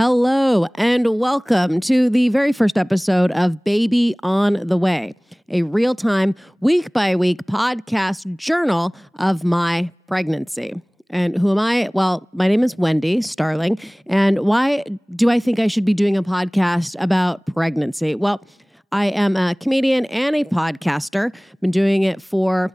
Hello, and welcome to the very first episode of Baby on the Way, a real time, week by week podcast journal of my pregnancy. And who am I? Well, my name is Wendy Starling. And why do I think I should be doing a podcast about pregnancy? Well, I am a comedian and a podcaster. I've been doing it for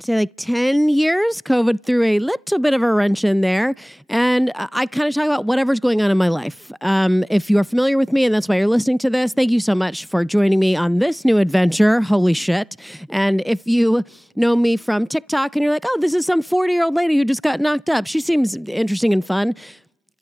say like 10 years. COVID threw a little bit of a wrench in there. And I kind of talk about whatever's going on in my life. Um, if you are familiar with me and that's why you're listening to this, thank you so much for joining me on this new adventure. Holy shit. And if you know me from TikTok and you're like, oh, this is some 40 year old lady who just got knocked up, she seems interesting and fun.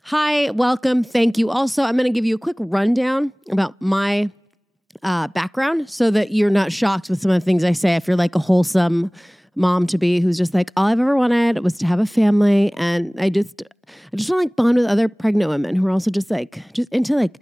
Hi, welcome. Thank you. Also, I'm going to give you a quick rundown about my uh, background so that you're not shocked with some of the things I say if you're like a wholesome mom to be who's just like all I've ever wanted was to have a family and I just I just want to like bond with other pregnant women who are also just like just into like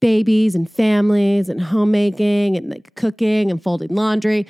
babies and families and homemaking and like cooking and folding laundry.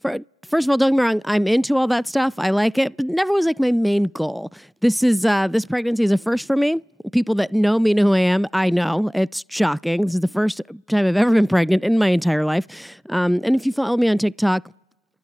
For first of all, don't get me wrong, I'm into all that stuff. I like it, but never was like my main goal. This is uh this pregnancy is a first for me. People that know me know who I am. I know it's shocking. This is the first time I've ever been pregnant in my entire life. Um, and if you follow me on TikTok,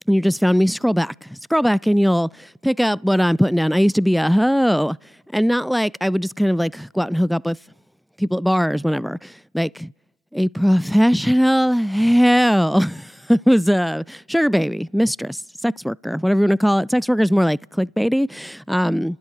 and you just found me, scroll back, scroll back, and you'll pick up what I'm putting down. I used to be a hoe, and not like I would just kind of like go out and hook up with people at bars whenever, like a professional hoe. was a sugar baby, mistress, sex worker, whatever you want to call it. Sex worker is more like clickbaity. Um,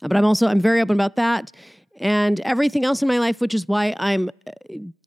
but I'm also I'm very open about that and everything else in my life, which is why I'm uh,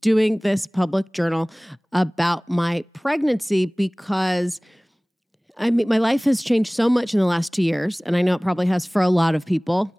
doing this public journal about my pregnancy because I mean, my life has changed so much in the last two years, and I know it probably has for a lot of people.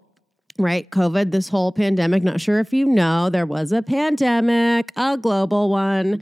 Right, COVID, this whole pandemic. Not sure if you know, there was a pandemic, a global one.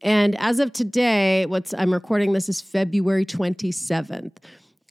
And as of today, what's I'm recording this is February 27th,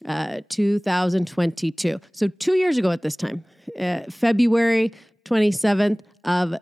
uh, 2022. So two years ago at this time, uh, February 27th of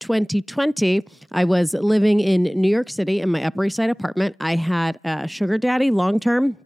2020, I was living in New York City in my Upper East Side apartment. I had a sugar daddy long term.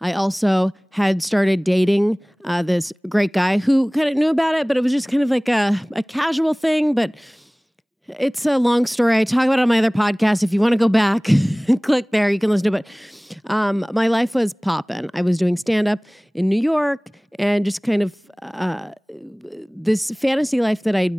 I also had started dating uh, this great guy who kind of knew about it, but it was just kind of like a, a casual thing. But it's a long story. I talk about it on my other podcast. If you want to go back click there, you can listen to it. Um, my life was popping. I was doing stand up in New York and just kind of uh, this fantasy life that I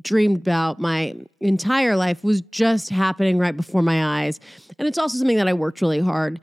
dreamed about my entire life was just happening right before my eyes. And it's also something that I worked really hard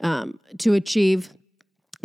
um, to achieve.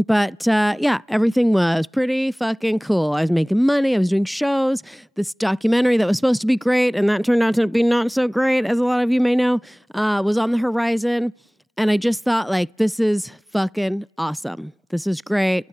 But uh, yeah, everything was pretty fucking cool. I was making money. I was doing shows. This documentary that was supposed to be great, and that turned out to be not so great, as a lot of you may know, uh, was on the horizon. And I just thought, like, this is fucking awesome. This is great.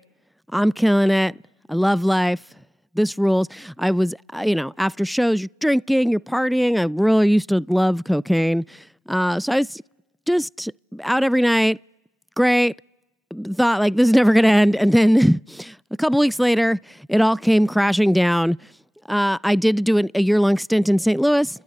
I'm killing it. I love life. This rules. I was, uh, you know, after shows, you're drinking, you're partying. I really used to love cocaine. Uh, so I was just out every night. Great. Thought like this is never going to end. And then a couple weeks later, it all came crashing down. Uh, I did do an, a year long stint in St. Louis.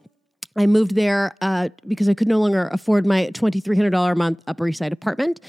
I moved there uh, because I could no longer afford my $2,300 a month Upper East Side apartment.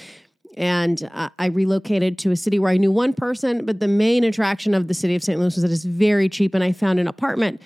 And uh, I relocated to a city where I knew one person, but the main attraction of the city of St. Louis was that it's very cheap. And I found an apartment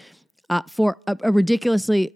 uh, for a, a, ridiculously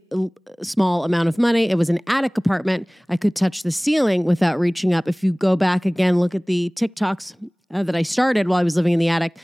small amount of money. It was an attic apartment. I could touch the ceiling without reaching up. If you go back again, look at the TikToks uh, that I started while I was living in the attic.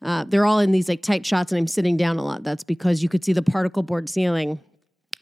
Uh, they're all in these like tight shots, and I'm sitting down a lot. That's because you could see the particle board ceiling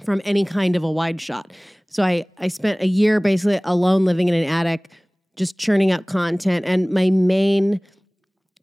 from any kind of a wide shot. So I I spent a year basically alone living in an attic just churning out content. And my main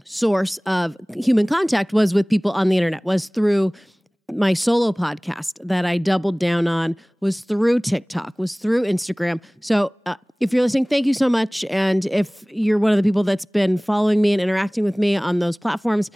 source of human contact was with people on the internet, was through my solo podcast that I doubled down on, was through TikTok, was through Instagram. So uh, if you're listening, thank you so much. And if you're one of the people that's been following me and interacting with me on those platforms,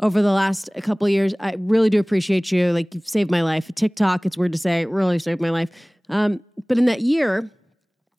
over the last couple years. I really do appreciate you. Like you've saved my life. TikTok, it's weird to say, really saved my life. Um, but in that year,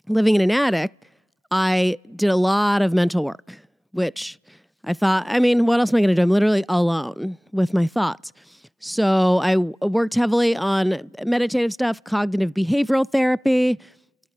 living in an attic, I did a lot of mental work, which I thought, I mean, what else am I going to do? I'm literally alone with my thoughts. So I worked heavily on meditative stuff, cognitive behavioral therapy,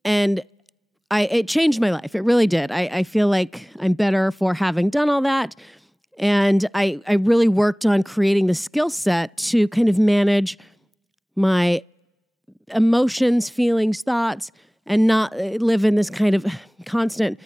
and I it changed my life. It really did. I, I feel like I'm better for having done all that. And I, I really worked on creating the skill set to kind of manage my emotions, feelings, thoughts, and not live in this kind of constant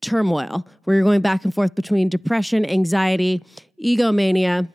turmoil where you're going back and forth between depression, anxiety, egomania.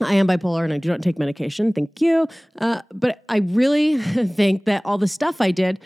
I am bipolar and I do not take medication. Thank you. Uh, but I really think that all the stuff I did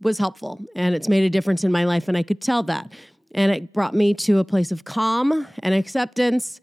was helpful and it's made a difference in my life. And I could tell that. And it brought me to a place of calm and acceptance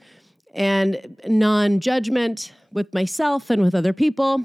and non judgment with myself and with other people.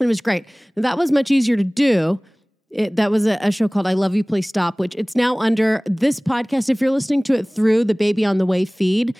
It was great. Now, that was much easier to do. It, that was a, a, show called I Love You, Please Stop, which it's now under this podcast. If you're listening to it through the Baby on the Way feed,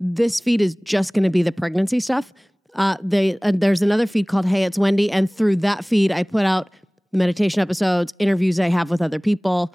this feed is just going to be the pregnancy stuff. Uh, they, uh, there's another feed called Hey, It's Wendy. And through that feed, I put out the meditation episodes, interviews I have with other people.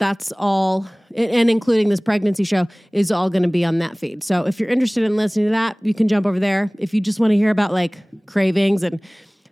That's all, and including this pregnancy show is all going to be on that feed. So if you're interested in listening to that, you can jump over there. If you just want to hear about like cravings and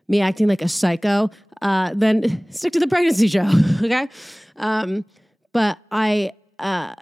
me acting like a psycho, uh, then stick to the pregnancy show. okay. Um, but I, uh,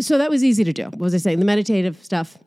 so that was easy to do. What was I saying? The meditative stuff.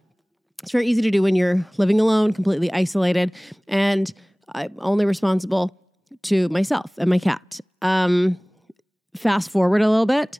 It's very easy to do when you're living alone, completely isolated, and I'm only responsible to myself and my cat. Um, fast forward a little bit.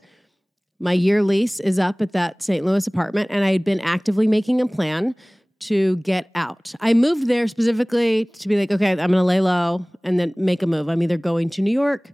My year lease is up at that St. Louis apartment, and I had been actively making a plan to get out. I moved there specifically to be like, okay, I'm to lay low and then make a move. I'm either going to New York,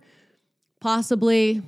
possibly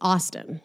Austin.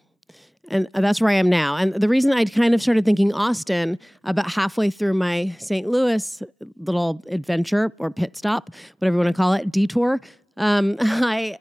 And that's where I am now. And the reason I kind of started thinking Austin about halfway through my St. Louis little adventure or pit stop, whatever you want to call it, detour, um, I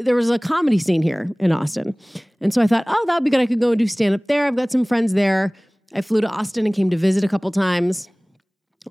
there was a comedy scene here in Austin. And so I thought, oh, that would be good. I could go and do stand up there. I've got some friends there. I flew to Austin and came to visit a couple times.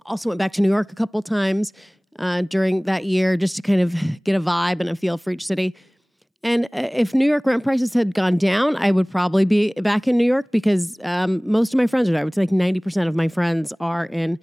Also went back to New York a couple times uh, during that year just to kind of get a vibe and a feel for each city. And uh, if New York rent prices had gone down, I would probably be back in New York because um, most of my friends are there. I would say like 90% of my friends are in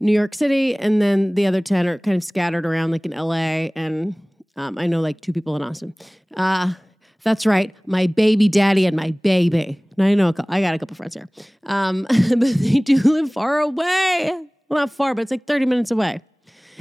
New York City, and then the other 10 are kind of scattered around like in LA. And um, I know like two people in Austin. Uh, that's right, my baby daddy and my baby. Now I know I got a couple friends here, um, but they do live far away. Well, not far, but it's like 30 minutes away.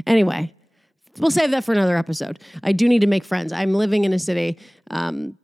Anyway, we'll save that for another episode. I do need to make friends. I'm living in a city um,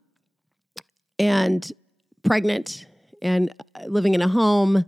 and pregnant and living in a home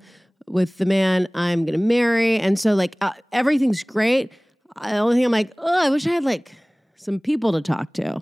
with the man I'm to marry. And so, like, uh, everything's great. The only thing I'm like, oh, I wish I had like some people to talk to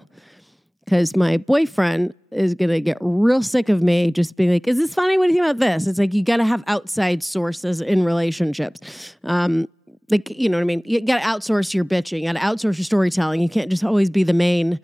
because my boyfriend is to get real sick of me just being like, is this funny? What do you think about this? It's like you got to have outside sources in relationships. Um, like, you know what I mean? You got to outsource your bitching, you got to outsource your storytelling. You can't just always be the main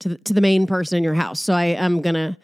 to the, to the main person in your house. So I am to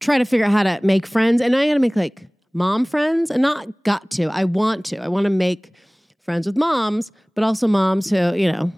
try to figure out how to make friends. And I got to make like mom friends and not got to. I want to. I want to make friends with moms, but also moms who, you know,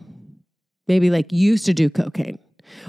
maybe like used to do cocaine.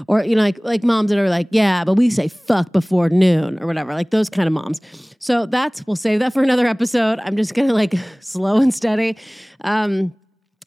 Or you know like like moms that are like yeah but we say fuck before noon or whatever like those kind of moms. So that's we'll save that for another episode. I'm just gonna like slow and steady. Um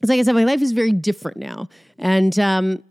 it's like i said my life is very different now. And um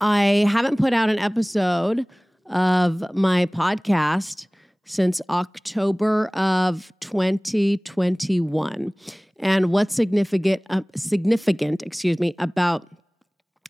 i haven't put out an episode of my podcast since october of 2021 and what's significant uh, significant excuse me about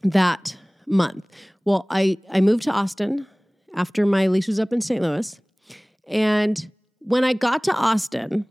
that month well, I, I moved to Austin after my lease was up in St. Louis. And when I got to Austin,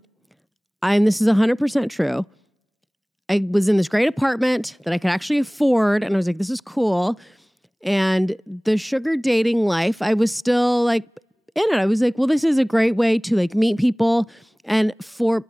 I, and this is 100% true, I was in this great apartment that I could actually afford. And I was like, this is cool. And the sugar dating life, I was still like in it. I was like, well, this is a great way to like meet people. And for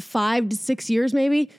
five to six years, maybe,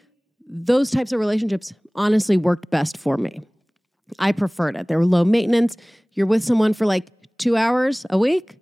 those types of relationships honestly worked best for me. I preferred it. They were low maintenance. You're with someone for like two hours a week,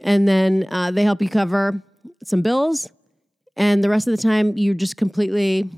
and then uh, they help you cover some bills. And the rest of the time, you're just completely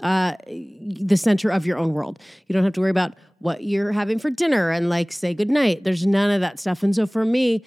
uh, the center of your own world. You don't have to worry about what you're having for dinner and like say goodnight. There's none of that stuff. And so for me,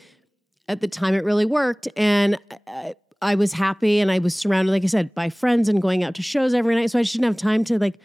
at the time, it really worked. And I, I was happy and I was surrounded, like I said, by friends and going out to shows every night. So I just didn't have time to like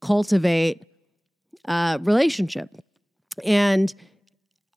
cultivate uh, relationship. And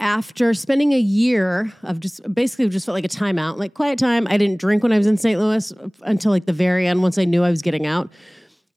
after spending a year of just basically just felt like a timeout, like quiet time. I didn't drink when I was in St. Louis until like the very end once I knew I was getting out.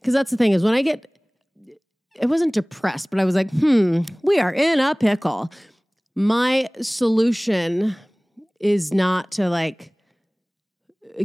Because that's the thing is when I get, it wasn't depressed, but I was like, hmm, we are in a pickle. My solution is not to like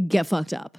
get fucked up.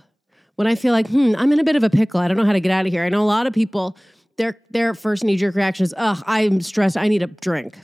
When I feel like, hmm, I'm in a bit of a pickle. I don't know how to get out of here. I know a lot of people, their their first knee jerk reaction is, ugh, I'm stressed. I need a drink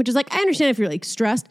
which is like I understand if you're like stressed,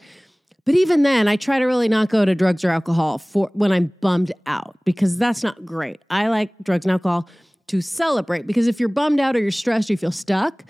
but even then, I try to really not go to drugs or alcohol for when I'm bummed out because that's not great. I like drugs and alcohol to celebrate because if you're bummed out or you're stressed, or you feel stuck.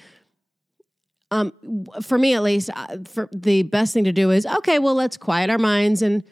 Um, for me at least, uh, for the best thing to do is okay. Well, let's quiet our minds and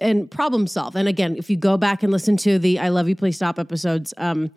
and problem solve. And again, if you go back and listen to the "I Love You, Please Stop" episodes, um,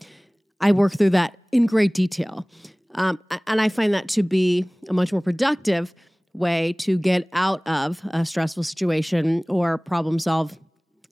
I work through that in great detail. Um, and I find that to be a much more productive way to get out of a stressful situation or problem solve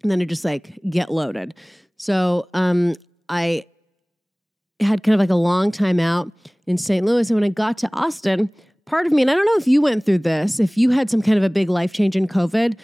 than to just like get loaded. So um, I had kind of like a long time out in St. Louis. And when I got to Austin, part of me, and I don't know if you went through this, if you had some kind of a big life change in COVID,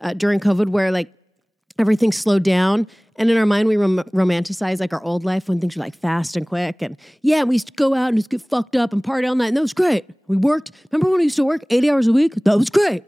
uh, during COVID, where like everything slowed down and in our mind, we rom- romanticize like our old life when things were like fast and quick. And yeah, we used to go out and just get fucked up and party all night. And that was great. We worked. Remember when we used to work 80 hours a week? That was great.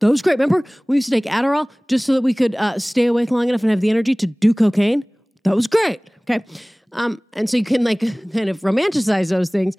That was great. Remember we used to take Adderall just so that we could uh, stay awake long enough and have the energy to do cocaine? That was great. Okay. Um, and so you can like kind of romanticize those things.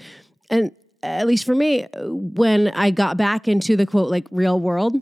And at least for me, when I got back into the quote, like real world,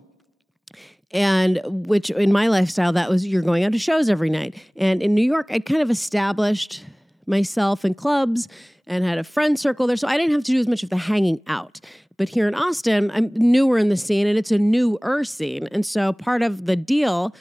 and which in my lifestyle that was you're going out to shows every night. And in new york i'd kind of established myself in clubs and had a friend circle there so i didn't have to do as much of the hanging out. But here in austin i'm newer in the scene and it's a newer scene. And so part of the deal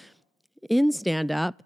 in stand up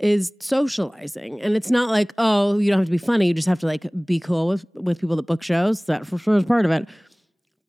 is socializing. And it's not like oh you don't have to be funny you just have to like be cool with with people that book shows. That for sure is part of it.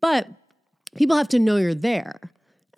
But people have to know you're there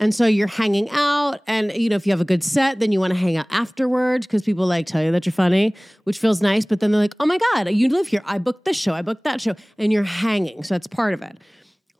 and so you're hanging out, and you know, if you have a good set, then you want to hang out afterwards because people like tell you that you're funny, which feels nice. But then they're like, oh my God, you live here. I booked this show, I booked that show, and you're hanging. So that's part of it.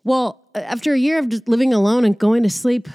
Well, after a year of just living alone and going to sleep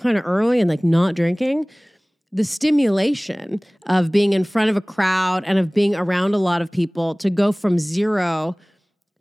kind of early and like not drinking, the stimulation of being in front of a crowd and of being around a lot of people to go from zero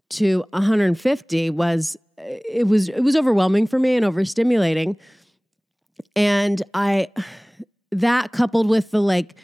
to 150 was uh, it was it was overwhelming for me and overstimulating and I, that coupled with the like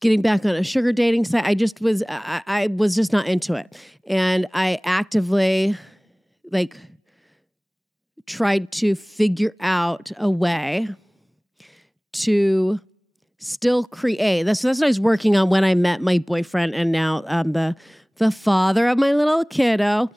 getting back on a sugar dating site, I just was, I, I was just not into it. And I actively like tried to figure out a way to still create. That's that's what I was working on when I met my boyfriend and now um, the the father of my little kiddo.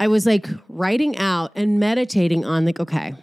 I was like writing out and meditating on like okay,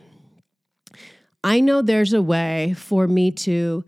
I know there's a way for me to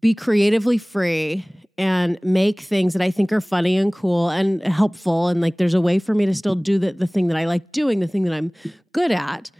be creatively free and make things that I think are funny and cool and helpful. And like there's a way for me to still do the, the thing that I like doing, the thing that I'm good at,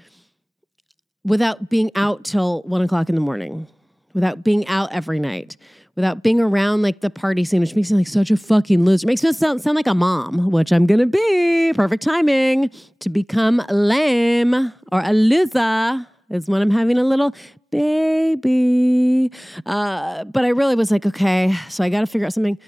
without being out till one o'clock in the morning, without being out every night, without being around like the party scene, which makes me like such a fucking loser. It makes me sound, sound like a mom, which I'm gonna be. Perfect timing to become lame or a loser is when I'm having a little baby. Uh, but I really was like, okay, so I got to figure out something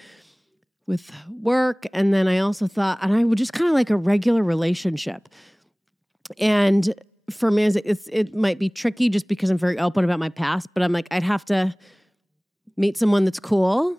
with work. And then I also thought, and I would just kind of like a regular relationship. And for me, it's, it might be tricky just because I'm very open about my past, but I'm like, I'd have to meet someone that's cool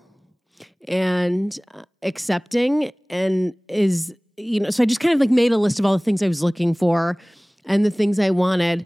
and uh, accepting and is, you know, so I just kind of like made a list of all the things I was looking for and the things I wanted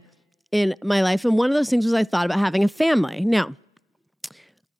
in my life. And one of those things was I thought about having a family. Now,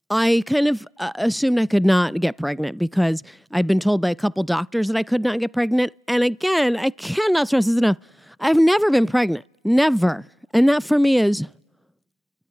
I kind of uh, assumed I could not get pregnant because I'd been told by a couple doctors that I could not get pregnant. And again, I cannot stress this enough. I've never been pregnant, never. And that for me is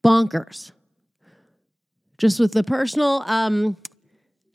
bonkers. Just with the personal, um,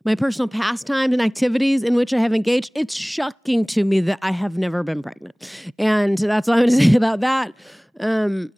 my personal pastimes and activities in which I have engaged, it's shocking to me that I have never been pregnant. And that's all I'm going to say about that. Um,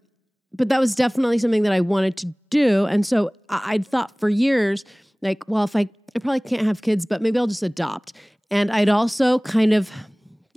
but that was definitely something that I wanted to do. And so I'd thought for years, like, well, if I, I probably can't have kids, but maybe I'll just adopt. And I'd also kind of,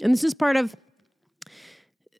and this is part of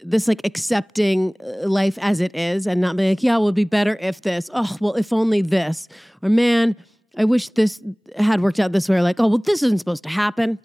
this like accepting uh, life as it is and not being like, yeah, it'd be better if this. Oh, well, if only this. Or man, I wish this had worked out this way. Like, oh, well, this isn't supposed to happen.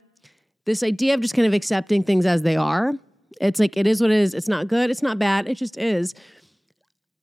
This idea of just kind of accepting things as they are. It's like it is what it is. It's not good. It's not bad. It just is.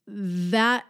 That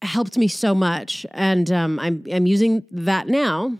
helped me so much, and um, I'm I'm using that now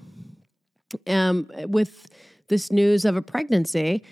um, with this news of a pregnancy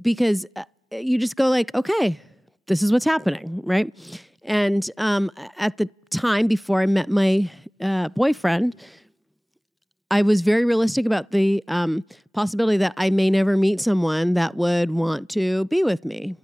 because uh, you just go like, okay, this is what's happening, right? And um, at the time before I met my uh, boyfriend, I was very realistic about the um, possibility that I may never meet someone that would want to be with me.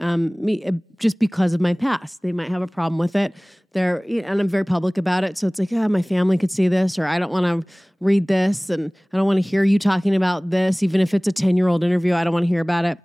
Um, me uh, just because of my past, they might have a problem with it. They're and I'm very public about it, so it's like, ah, oh, my family could see this, or I don't want to read this, and I don't want to hear you talking about this, even if it's a ten year old interview. I don't want to hear about it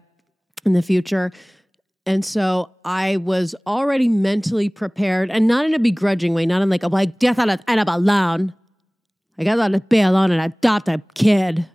in the future. And so I was already mentally prepared and not in a begrudging way, not in like, oh, like death end up alone. I got to be alone and adopt a kid.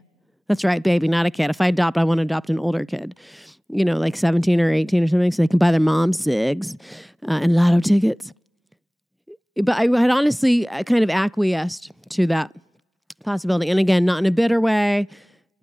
That's right, baby, not a kid. If I adopt, I want to adopt an older kid, you know, like 17 or 18 or something, so they can buy their mom cigs uh, and lotto tickets. But I had honestly uh, kind of acquiesced to that possibility. And again, not in a bitter way,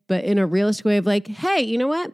but in a realistic way of like, hey, you know what?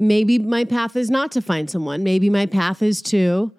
maybe my path is not to find someone. Maybe my path is to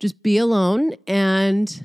just be alone and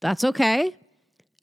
that's okay.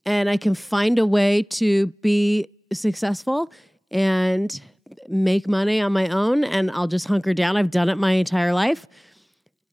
And I can find a way to be successful and make money on my own and I'll just hunker down. I've done it my entire life.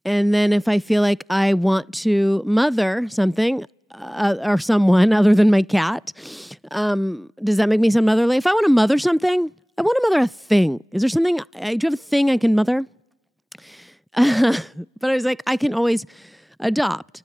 And then if I feel like I want to mother something uh, or someone other than my cat, um, does that make me some motherly? If I want to mother something, I want to mother a thing. Is there something? I, do you have a thing I can mother? But I was like, I can always adopt.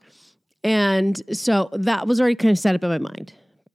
And so that was already kind of set up in my mind.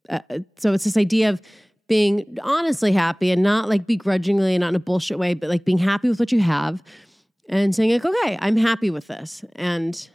Uh, so it's this idea of being honestly happy and not like begrudgingly and not in a bullshit way, but like being happy with what you have and saying like, okay, I'm happy with this. And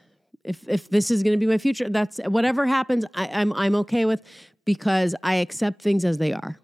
if if this is going to be my future, that's whatever happens, I, I'm I'm okay with because I accept things as they are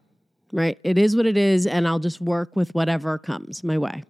right? It is what it is, and I'll just work with whatever comes my way.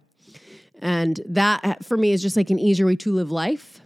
And that for me is just like an easier way to live life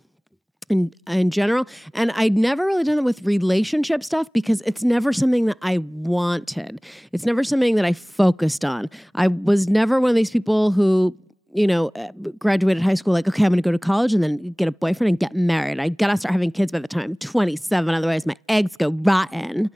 in, in general. And I'd never really done it with relationship stuff because it's never something that I wanted. It's never something that I focused on. I was never one of these people who you know, uh, graduated high school, like, okay, I'm going to go to college and then get a boyfriend and get married. I got to start having kids by the time I'm 27. Otherwise, my eggs go rotten.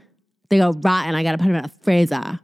They go rotten. I got to put them in a freezer.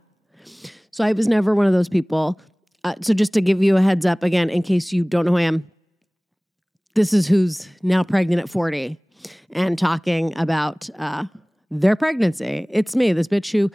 So I was never one of those people. Uh, so just to give you a heads up again, in case you don't know who I am, this is who's now pregnant at 40 and talking about uh, their pregnancy. It's me, this bitch who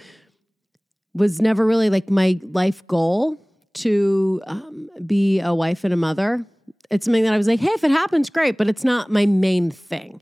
was never really like my life goal to um, be a wife and a mother. It's something that I was like, hey, if it happens, great, but it's not my main thing.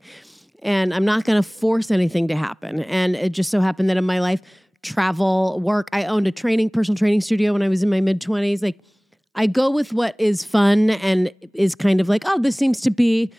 And I'm not going to force anything to happen. And it just so happened that in my life, travel, work. I owned a training, personal training studio when I was in my mid 20s. Like, I go with what is fun and is kind of like, oh, this seems to be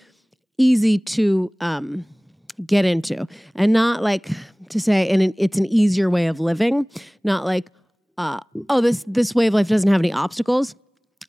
easy to um, get into, and not like to say, and it's an easier way of living. Not like, uh, oh, this this way of life doesn't have any obstacles.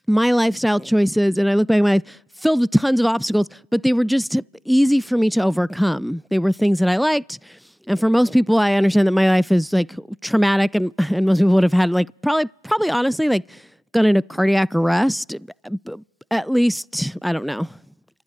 My lifestyle choices, and I look back at my life, filled with tons of obstacles, but they were just easy for me to overcome. They were things that I liked and for most people, I understand that my life is like traumatic, and and most people would have had like probably probably honestly like gone into cardiac arrest at least I don't know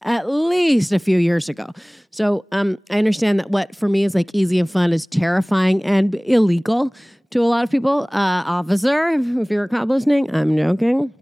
at least a few years ago. So um, I understand that what for me is like easy and fun is terrifying and illegal to a lot of people. Uh, officer, if you're a cop listening, I'm joking.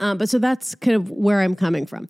Um, but so that's kind of where I'm coming from.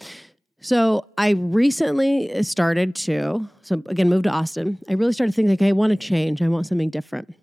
So I recently started to, so again, moved to Austin. I really started thinking like, I want to change. I want something different.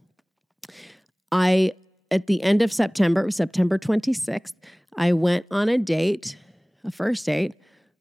I, at the end of September, it was September 26th, I went on a date, a first date,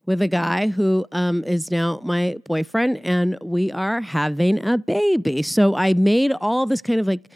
with a guy who um, is now my boyfriend, and we are having a baby. So I made all this kind of like,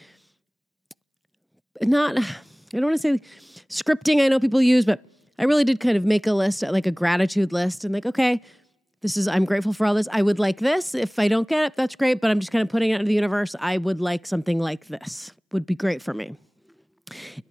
not, I don't want to say scripting, I know people use, but I really did kind of make a list, like a gratitude list, and like, okay, this is, I'm grateful for all this. I would like this. If I don't get it, that's great, but I'm just kind of putting it out into the universe. I would like something like this, would be great for me.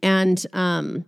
And um,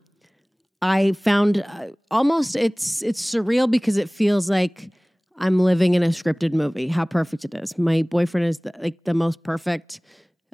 I found uh, almost it's it's surreal because it feels like I'm living in a scripted movie. How perfect it is. My boyfriend is the, like the most perfect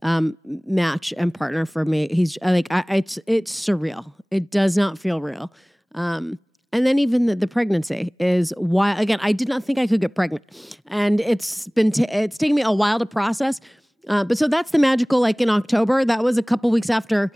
um, match and partner for me. He's like I, it's it's surreal. It does not feel real. Um, and then even the, the, pregnancy is why again I did not think I could get pregnant, and it's been t- it's taken me a while to process. Uh, but so that's the magical like in October. That was a couple weeks after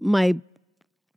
my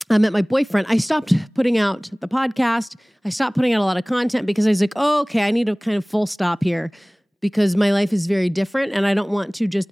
I met my boyfriend. I stopped putting out the podcast. I stopped putting out a lot of content because I was like, oh, okay, I need a kind of full stop here because my life is very different, and I don't want to just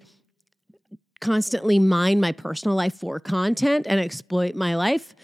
constantly mine my personal life for content and exploit my life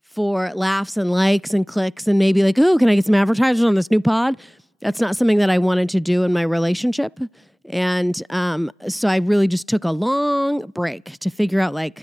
for laughs and likes and clicks and maybe like, oh, can I get some advertisers on this new pod? That's not something that I wanted to do in my relationship. And um, so I really just took a long break to figure out like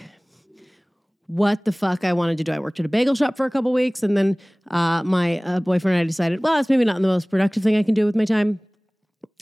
what the fuck I wanted to do. I worked at a bagel shop for a couple weeks, and then uh, my uh, boyfriend and I decided, well, it's maybe not the most productive thing I can do with my time.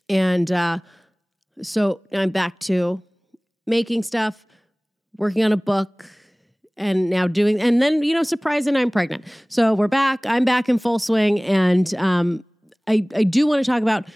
And uh, so I'm back to making stuff, working on a book, and now doing, and then, you know, surprising I'm pregnant. So we're back. I'm back in full swing. And um, I, I do want to talk about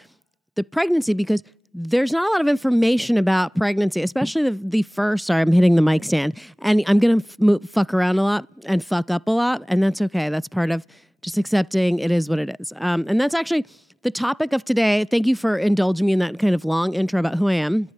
the pregnancy because there's not a lot of information about pregnancy, especially the, the first. Sorry, I'm hitting the mic stand, and I'm gonna f- fuck around a lot and fuck up a lot, and that's okay. That's part of just accepting it is what it is. Um, and that's actually the topic of today. Thank you for indulging me in that kind of long intro about who I am.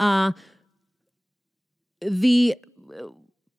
Uh, the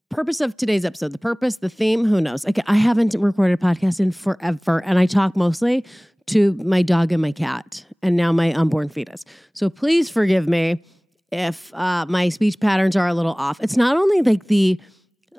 purpose of today's episode, the purpose, the theme, who knows? Like, I haven't recorded a podcast in forever, and I talk mostly to my dog and my cat, and now my unborn fetus. So please forgive me if uh, my speech patterns are a little off. It's not only like the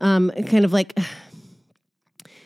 um, kind of like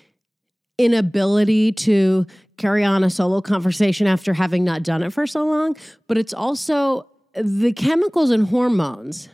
inability to carry on a solo conversation after having not done it for so long, but it's also the chemicals and hormones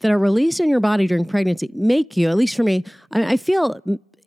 that are released in your body during pregnancy make you, at least for me, I, I feel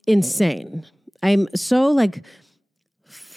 insane. I'm so like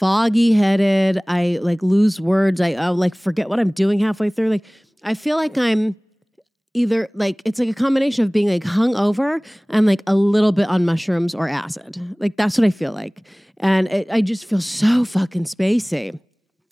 foggy headed. I like lose words. I I'll, like forget what I'm doing halfway through. Like I feel like I'm either like it's like a combination of being like hung over and like a little bit on mushrooms or acid. Like that's what I feel like, and it, I just feel so fucking spacey.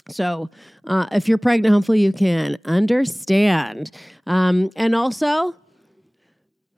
So, uh, if you're pregnant, hopefully you can understand. Um, and also,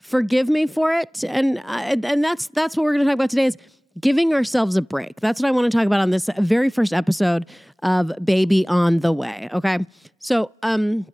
forgive me for it. And uh, and that's that's what we're going to talk about today is giving ourselves a break. That's what I want to talk about on this very first episode of Baby on the Way. Okay, so um,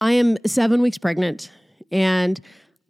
I am seven weeks pregnant, and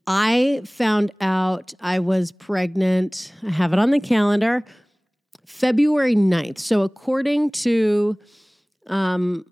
I found out I was pregnant. I have it on the calendar February 9th. So according to um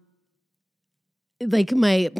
like my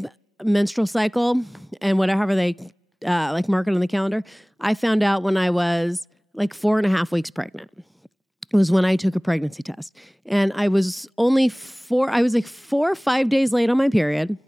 menstrual cycle and whatever they uh, like mark it on the calendar, I found out when I was like four and a half weeks pregnant. Was when I took a pregnancy test. And I was only four, I was like four or five days late on my period.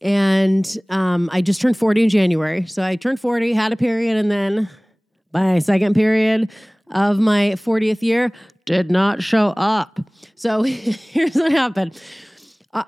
And um, I just turned 40 in January. So I turned 40, had a period, and then my second period, of my 40th year did not show up. So here's what happened. Uh,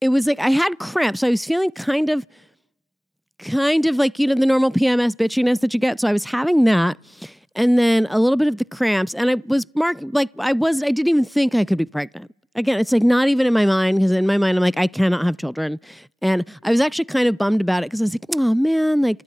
it was like I had cramps. So I was feeling kind of, kind of like, you know, the normal PMS bitchiness that you get. So I was having that and then a little bit of the cramps. And I was marked like I was, I didn't even think I could be pregnant. Again, it's like not even in my mind because in my mind, I'm like, I cannot have children. And I was actually kind of bummed about it because I was like, oh man, like,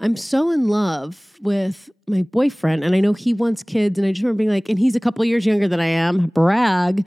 I'm so in love with my boyfriend and I know he wants kids and I just remember being like and he's a couple years younger than I am brag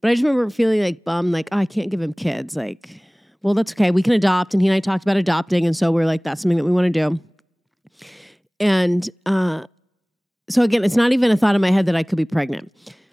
but I just remember feeling like bummed like oh, I can't give him kids like well that's okay we can adopt and he and I talked about adopting and so we're like that's something that we want to do and uh, so again it's not even a thought in my head that I could be pregnant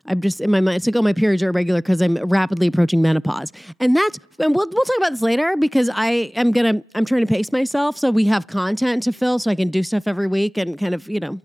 I'm just in my mind. It's like, oh, my periods are irregular because I'm rapidly approaching menopause. And that's, and we'll, we'll talk about this later because I am to, I'm trying to pace myself. So we have content to fill so I can do stuff every week and kind of, you know,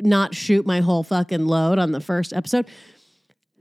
not shoot my whole fucking load on the first episode.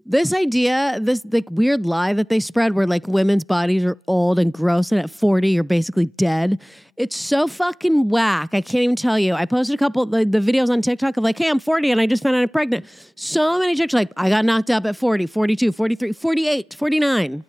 This idea, this like weird lie that they spread where like women's bodies are old and gross and at 40 you're basically dead. It's so fucking whack. I can't even tell you. I posted a couple the, the videos on TikTok of like, hey, I'm 40 and I just found out I'm pregnant. So many chicks like, I got knocked up at 40, 42, 43, 48, 49.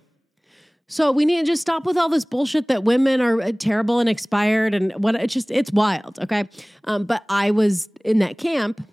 So we need to just stop with all this bullshit that women are uh, terrible and expired and what it's just it's wild. Okay, um, but I was in that camp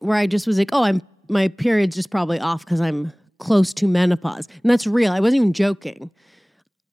where I just was like, oh, I'm my period's just probably off because I'm close to menopause, and that's real. I wasn't even joking.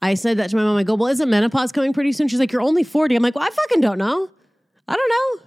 I said that to my mom. I go, well, isn't menopause coming pretty soon? She's like, you're only 40. I'm like, well, I fucking don't know. I don't know.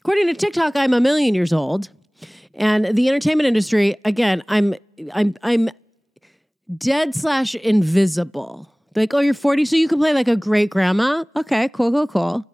According to TikTok, I'm a million years old. And the entertainment industry, again, I'm I'm I'm dead slash invisible. Like, oh, you're 40, so you can play like a great grandma. Okay, cool, cool, cool.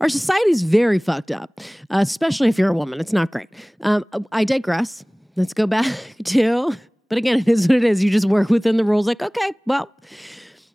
Our society's very fucked up, uh, especially if you're a woman. It's not great. Um, I digress. Let's go back to, but again, it is what it is. You just work within the rules. Like, okay, well,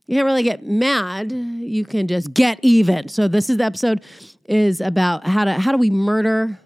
you can't really get mad. You can just get even. So this is the episode is about how to how do we murder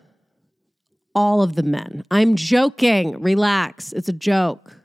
all of the men. I'm joking. Relax. It's a joke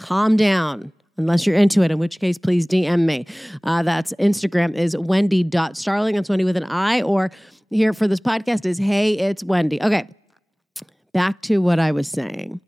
calm down unless you're into it, in which case, please DM me. Uh, that's Instagram is wendy.starling. That's Wendy with an I. Or here for this podcast is Hey, it's Wendy. Okay, back to what I was saying.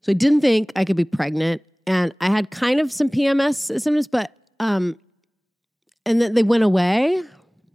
So I didn't think I could be pregnant, and I had kind of some PMS symptoms, but um, and then they went away.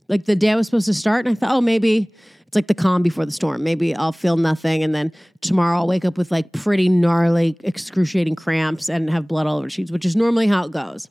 Like the day I was supposed to start, and I thought, oh, maybe it's like the calm before the storm. Maybe I'll feel nothing, and then tomorrow I'll wake up with like pretty gnarly, excruciating cramps and have blood all over sheets, which is normally how it goes.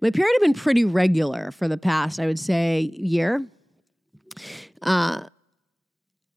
My period had been pretty regular for the past, I would say, year. Uh,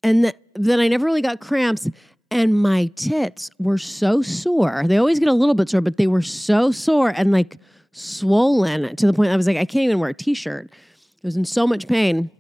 and th- then I never really got cramps, and my tits were so sore. They always get a little bit sore, but they were so sore and like swollen to the point I was like, I can't even wear a t-shirt. I was in so much pain.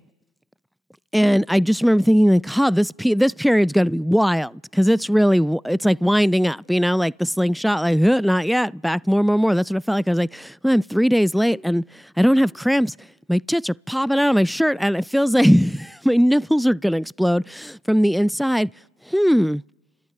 And I just remember thinking like, "Huh, this pe- this period's going to be wild because it's really it's like winding up, you know, like the slingshot, like huh, not yet, back more, more, more." That's what I felt like. I was like, "Well, I'm three days late and I don't have cramps. My tits are popping out of my shirt, and it feels like my nipples are going to explode from the inside." Hmm,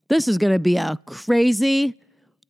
this is going to be a crazy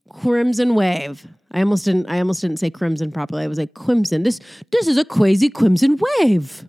crimson wave. I almost didn't. I almost didn't say crimson properly. I was like crimson. This this is a crazy crimson wave.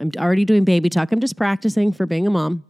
I'm already doing baby talk. I'm just practicing for being a mom.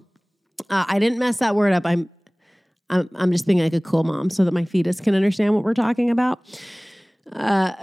Uh, I didn't mess that word up. I'm, I'm, I'm just being like a cool mom so that my fetus can understand what we're talking about. Uh,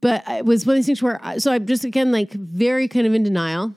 but it was one of these things where, so I'm just again like very kind of in denial,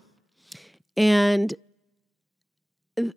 and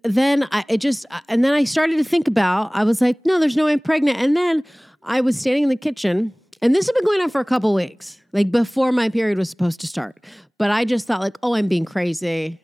then I just and then I started to think about. I was like, no, there's no way I'm pregnant, and then I was standing in the kitchen and this had been going on for a couple weeks, like before my period was supposed to start. But I just thought, like, oh, I'm being crazy.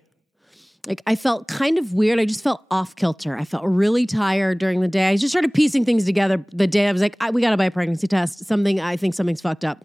Like, I felt kind of weird. I just felt off kilter. I felt really tired during the day. I just started piecing things together the day I was like, I, we got to buy a pregnancy test. Something, I think something's fucked up.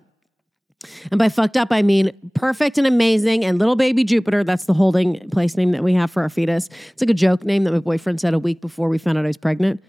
And by fucked up, I mean perfect and amazing and little baby Jupiter. That's the holding place name that we have for our fetus. It's like a joke name that my boyfriend said a week before we found out I was pregnant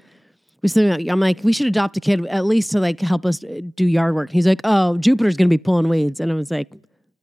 was I'm like, we should adopt a kid at least to like help us do yard work. He's like, oh, Jupiter's gonna be pulling weeds, and I was like,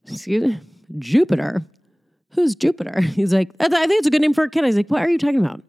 excuse me, Jupiter. Who's Jupiter? He's like, I think it's a good name for a kid. I was like, what are you talking about?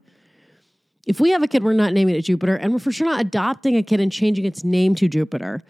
If we have a kid, we're not naming it Jupiter, and we're for sure not adopting a kid and changing its name to Jupiter.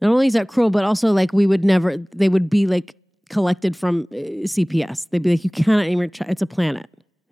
Not only is that cruel, but also like we would never. They would be like collected from uh, CPS. They'd be like, you cannot name your child. It's a planet.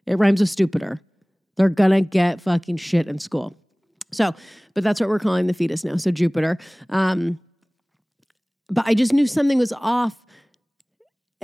It rhymes with stupider. They're gonna get fucking shit in school. So, but that's what we're calling the fetus now. So Jupiter. Um, but I just knew something was off.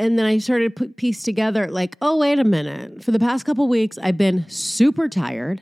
And then I started to put piece together like, oh, wait a minute. For the past couple weeks, I've been super tired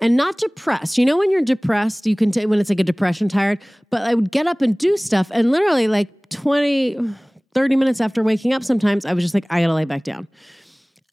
and not depressed. You know, when you're depressed, you can take when it's like a depression tired, but I would get up and do stuff. And literally, like 20, 30 minutes after waking up, sometimes I was just like, I gotta lay back down.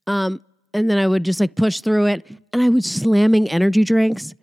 Um, and then I would just like push through it. And I was slamming energy drinks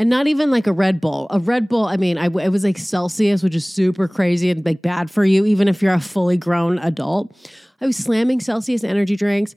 and not even like a Red Bull. A Red Bull, I mean, I, it was like Celsius, which is super crazy and like bad for you, even if you're a fully grown adult. I was slamming Celsius energy drinks.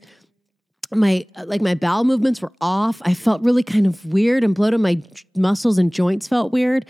My like my bowel movements were off. I felt really kind of weird and bloated. My muscles and joints felt weird,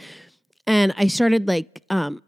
and I started like um,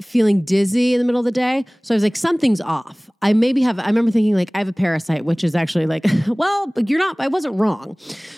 feeling dizzy in the middle of the day. So I was like, something's off. I maybe have, I remember thinking, like, I have a parasite, which is actually like, well, you're not, I wasn't wrong.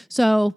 So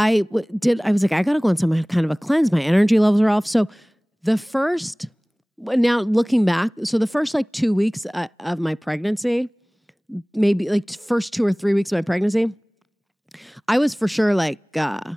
I w- did, I was like, I got to go on some kind of a cleanse. My energy levels are off. So the first, now looking back, so the first like two weeks uh, of my pregnancy, maybe like first two or three weeks of my pregnancy, I was for sure like, uh,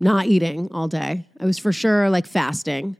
not eating all day. I was for sure like fasting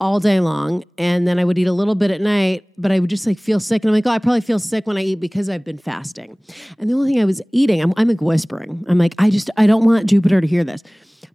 all day long. And then I would eat a little bit at night, but I would just like feel sick. And I'm like, oh, I probably feel sick when I eat because I've been fasting. And the only thing I was eating, I'm, I'm like whispering. I'm like, I just, I don't want Jupiter to hear this.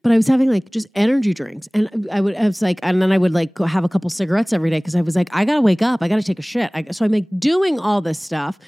But I was having like just energy drinks. And I would, I was like, and then I would like go have a couple cigarettes every day because I was like, I got to wake up. I got to take a shit. I, so I'm like doing all this stuff.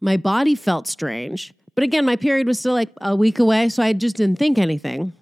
My body felt strange. But again, my period was still like a week away. So I just didn't think anything.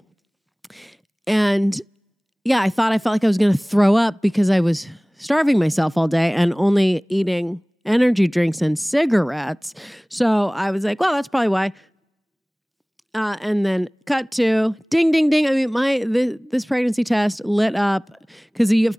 And yeah, I thought I felt like I was going to throw up because I was starving myself all day and only eating energy drinks and cigarettes. So I was like, well, that's probably why. Uh, and then cut to ding, ding, ding. I mean, my this pregnancy test lit up because you have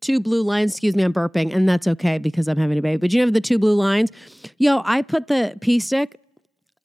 two blue lines. Excuse me, I'm burping, and that's okay because I'm having a baby. But you have the two blue lines. Yo, I put the pee stick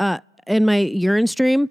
uh, in my urine stream,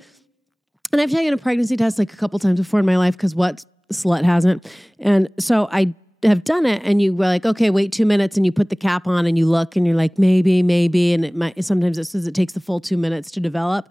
and I've taken a pregnancy test like a couple times before in my life because what slut hasn't. And so I have done it and you were like, okay, wait two minutes and you put the cap on and you look and you're like, maybe, maybe. And it might, sometimes it says it takes the full two minutes to develop.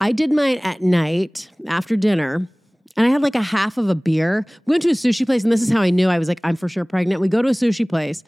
I did mine at night after dinner and I had like a half of a beer. We went to a sushi place and this is how I knew I was like, I'm for sure pregnant. We go to a sushi place.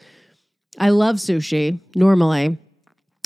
I love sushi normally.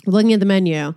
Looking at the menu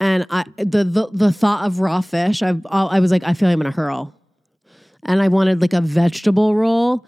and I, the, the, the thought of raw fish, I, I was like, I feel like I'm going to hurl and I wanted like a vegetable roll.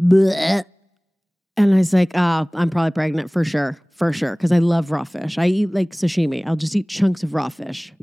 Blech. And I was like, oh, I'm probably pregnant for sure, for sure, because I love raw fish. I eat like sashimi. I'll just eat chunks of raw fish.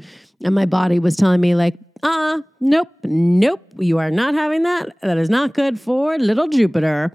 And my body was telling me, like, ah, uh, nope, nope, you are not having that. That is not good for little Jupiter.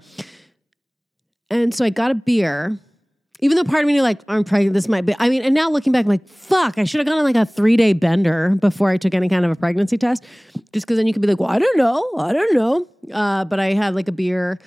And so I got a beer even though part of me knew like I'm pregnant, this might be. I mean, and now looking back, I'm like, fuck, I should have gone on like a three day bender before I took any kind of a pregnancy test, just because then you could be like, well, I don't know, I don't know. Uh, but I had like a beer,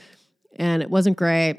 and it wasn't great.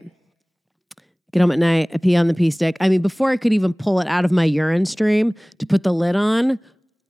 Get home at night, I pee on the pee stick. I mean, before I could even pull it out of my urine stream to put the lid on,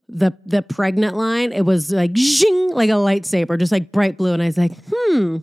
the the pregnant line, it was like zing, like a lightsaber, just like bright blue, and I was like, hmm.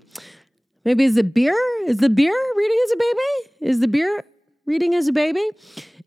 Maybe is the beer? Is the beer reading as a baby? Is the beer reading as a baby.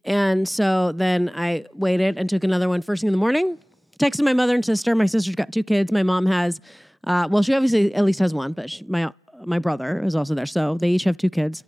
And so then I waited and took another one first thing in the morning. Texted my mother and sister. My sister's got two kids. My mom has, uh, well, she obviously at least has one, but she, my my brother is also there. So they each have two kids.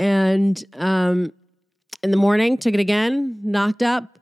And um, in the morning, took it again, knocked up.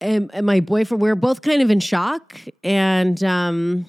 And, and my boyfriend, we were both kind of in shock. And um,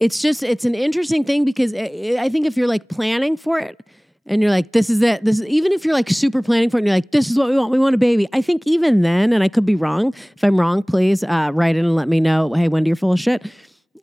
it's just it's an interesting thing because I think if you're like planning for it and you're like this is it this is even if you're like super planning for it and you're like this is what we want we want a baby. I think even then and I could be wrong if I'm wrong please uh, write in and let me know hey Wendy you're full of shit?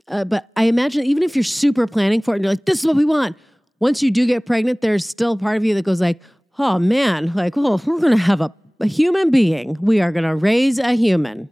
Uh, but I imagine even if you're super planning for it and you're like this is what we want once you do get pregnant there's still part of you that goes like oh man like well we're gonna have a, a human being. We are gonna raise a human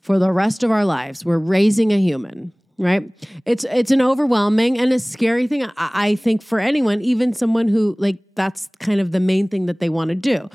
for the rest of our lives. We're raising a human right? It's it's an overwhelming and a scary thing I, I, think for anyone even someone who like that's kind of the main thing that they want to do.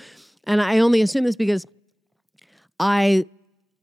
And i only assume this because i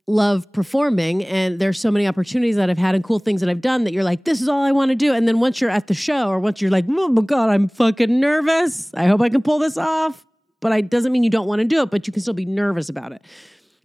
love performing and there's so many opportunities that i've had and cool things that i've done that you're like this is all i want to do. And then once you're at the show or once you're like oh my god i'm fucking nervous. I hope i can pull this off. But it doesn't mean you don't want to do it but you can still be nervous about it.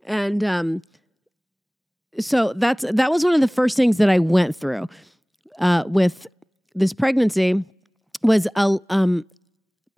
And um so that's that was one of the first things that I went through uh, with this pregnancy was uh, um,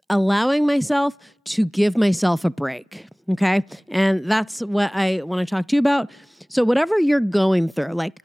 allowing myself to give myself a break. Okay, and that's what I want to talk to you about. So whatever you're going through, like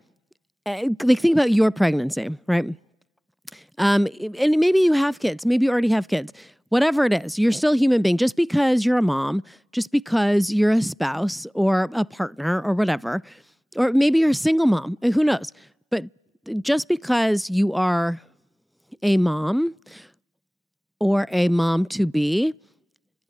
eh, like think about your pregnancy, right? Um, and maybe you have kids, maybe you already have kids. Whatever it is, you're still a human being. Just because you're a mom, just because you're a spouse or a partner or whatever, or maybe you're a single mom, uh, who knows? But just because you are a mom or a mom to be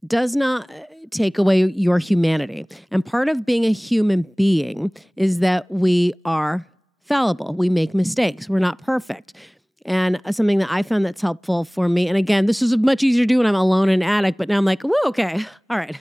does not uh, take away your humanity. And part of being a human being is that we are fallible. We make mistakes. We're not perfect. And something that I found that's helpful for me, and again, this is much easier to do when I'm alone in an attic, but now I'm like, whoa, okay, all right.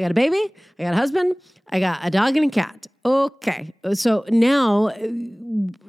I got a baby, I got a husband, I got a dog and a cat. Okay. So now uh,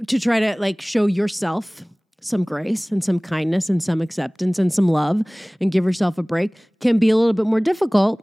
to try to like show yourself some grace and some kindness and some acceptance and some love and give yourself a break can be a little bit more difficult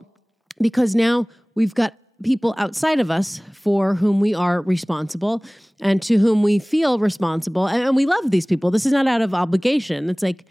because now we've got people outside of us for whom we are responsible and to whom we feel responsible. And, and we love these people. This is not out of obligation. It's like,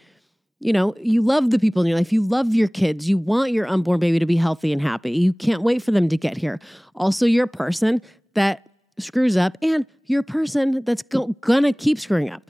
you know, you love the people in your life. You love your kids. You want your unborn baby to be healthy and happy. You can't wait for them to get here. Also, you're a person that screws up and you're a person that's go- gonna keep screwing up.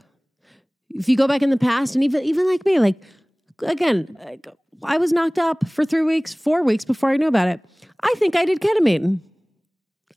If you go back in the past and even even like me, like again, I was knocked up for three weeks, four weeks before I knew about it. I think I did ketamine.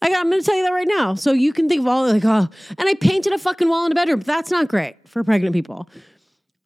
I got, I'm going to tell you that right now. So you can think of all like, oh, and I painted a fucking wall in a bedroom. That's not great for pregnant people.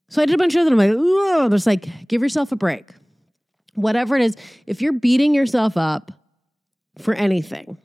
So I did a bunch of them. I'm like, oh, there's like, give yourself a break. Whatever it is, if you're beating yourself up for anything,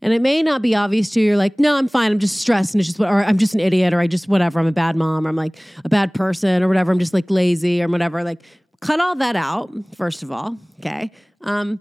and it may not be obvious to you, you're like, no, I'm fine. I'm just stressed and it's just, or I'm just an idiot, or I just, whatever. I'm a bad mom, or I'm like a bad person, or whatever. I'm just like lazy, or whatever. Like, cut all that out, first of all. Okay. Um,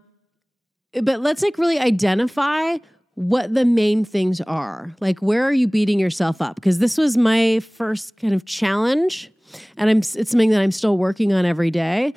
but let's like really identify what the main things are. Like, where are you beating yourself up? Because this was my first kind of challenge, and I'm it's something that I'm still working on every day.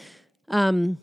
Um,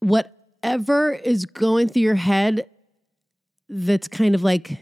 whatever is going through your head that's kind of like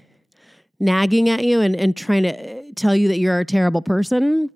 nagging at you and, and trying to tell you that you're a terrible person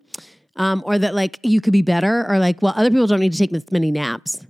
um, or that like you could be better or like well other people don't need to take this many naps.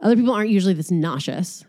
Other people aren't usually this nauseous.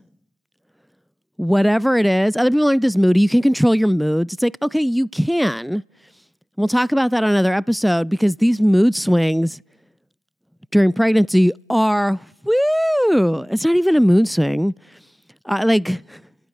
Whatever it is other people aren't this moody. You can control your moods. It's like okay you can we'll talk about that on another episode because these mood swings during pregnancy are woo it's not even a mood swing uh, like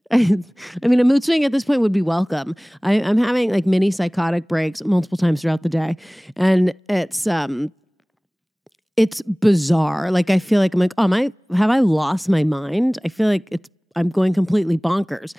I, mean, a mood swing at this point would be welcome. I, am having like mini psychotic breaks multiple times throughout the day, and it's um, it's bizarre. Like I feel like I'm like, oh, my, have I lost my mind? I feel like it's I'm going completely bonkers.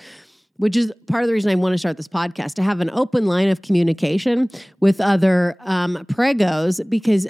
Which is part of the reason I want to start this podcast to have an open line of communication with other um, preggos because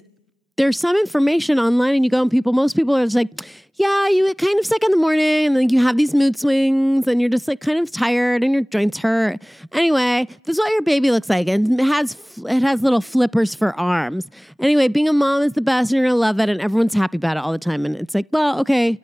there's some information online and you go and people most people are just like yeah you get kind of sick in the morning and then you have these mood swings and you're just like kind of tired and your joints hurt. Anyway this is what your baby looks like and it has it has little flippers for arms. Anyway being a mom is the best and you're gonna love it and everyone's happy about it all the time and it's like well okay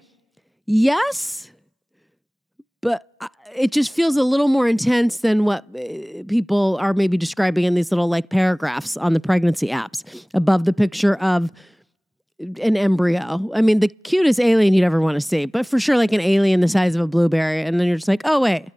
yes but it just feels a little more intense than what uh, people are maybe describing in these little like paragraphs on the pregnancy apps above the picture of an embryo. I mean, the cutest alien you'd ever want to see, but for sure, like an alien the size of a blueberry. And then you're just like, oh, wait.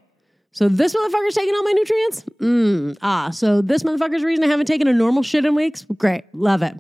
So this motherfucker's taking all my nutrients? Mm, ah, so this motherfucker's reason I haven't taken a normal shit in weeks? Great. Love it.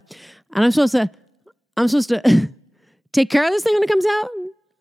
And I'm supposed to, I'm supposed to take care of this thing when it comes out?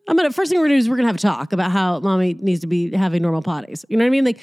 I'm gonna first thing we're gonna do is we're gonna have a talk about how mommy needs to be having normal potties. You know what I mean? Like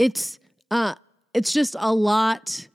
it's uh it's just a lot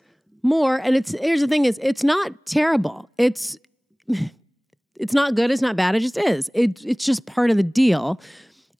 more. And it's here's the thing is it's not terrible. It's it's not good, it's not bad, it just is. It, it's just part of the deal.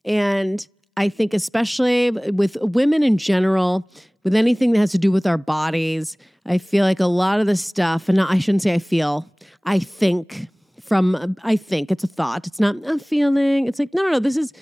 And I think especially with women in general, with anything that has to do with our bodies, I feel like a lot of the stuff, and I shouldn't say I feel, I think from I think it's a thought. It's not a feeling. It's like no, no, no. This is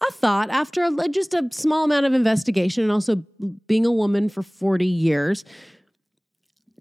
a thought after a, just a small amount of investigation and also being a woman for 40 years.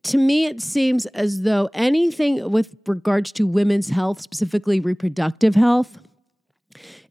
To me, it seems as though anything with regards to women's health, specifically reproductive health,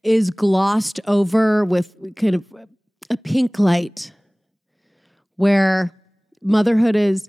is glossed over with kind of a pink light where motherhood is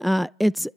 uh, it's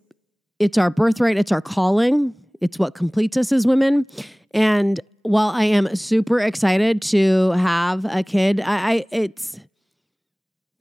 it's our birthright, it's our calling it's what completes us as women. And while I am super excited to have a kid, I, I it's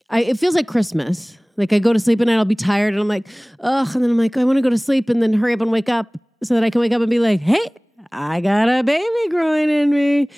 I it feels like Christmas. Like I go to sleep at night, I'll be tired, and I'm like, ugh, and then I'm like, I want to go to sleep and then hurry up and wake up so that I can wake up and be like, hey, I got a baby growing in me.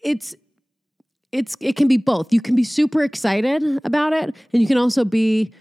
It's it's it can be both. You can be super excited about it, and you can also be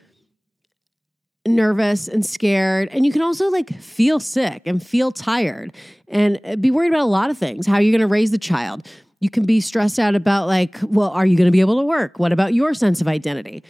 nervous and scared. And you can also like feel sick and feel tired and be worried about a lot of things. How are you going to raise the child? You can be stressed out about like, well, are you going to be able to work? What about your sense of identity?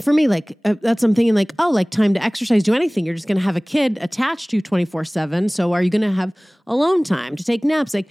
For me, like uh, that's thinking like, oh, like time to exercise, do anything. You're just going to have a kid attached to you 24 seven. So are you going to have alone time to take naps? Like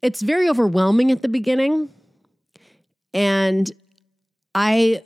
it's very overwhelming at the beginning. And I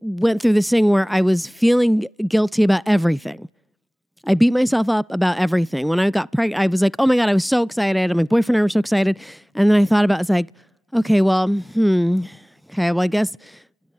went through this thing where I was feeling guilty about everything. I beat myself up about everything. When I got pregnant, I was like, oh my God, I was so excited. And my boyfriend and I were so excited. And then I thought about it's like, Okay, well, hmm. Okay, well, I guess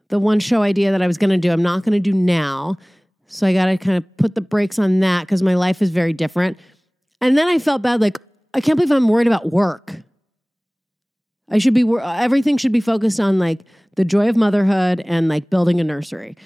the one show idea that I was going to do, I'm not going to do now. So I got to kind of put the brakes on that because my life is very different. And then I felt bad, like, I can't believe I'm worried about work. I should be, everything should be focused on like the joy of motherhood and like building a nursery.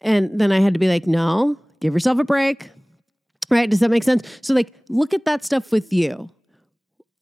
And then I had to be like, no, give yourself a break. Right? Does that make sense? So, like, look at that stuff with you.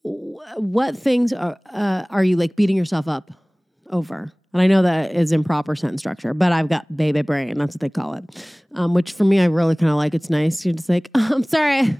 What things are, uh, are you like beating yourself up over? And I know that is improper sentence structure, but I've got baby brain. That's what they call it. Um, which for me, I really kind of like. It's nice. You're just like, oh, I'm sorry,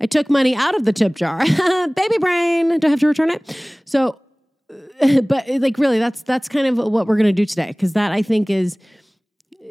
I took money out of the tip jar. baby brain. Do I have to return it? So, but like really, that's that's kind of what we're gonna do today because that I think is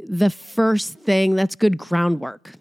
the first thing. That's good groundwork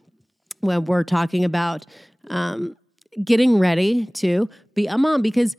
when we're talking about um, getting ready to be a mom because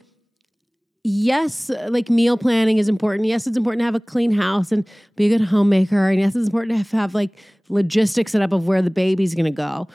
yes, like meal planning is important. Yes, it's important to have a clean house and be a good homemaker. And yes, it's important to have, have like logistics set up of where the baby's going to go.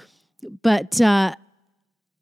But uh,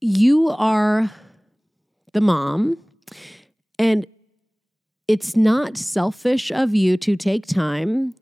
you are the mom, and it's not selfish of you to take time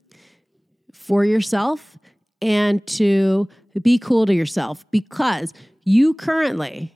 for yourself and to be cool to yourself because you currently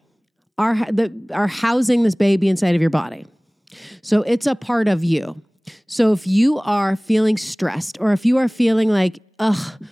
are the, are housing this baby inside of your body. So it's a part of you. So if you are feeling stressed or if you are feeling like, ugh,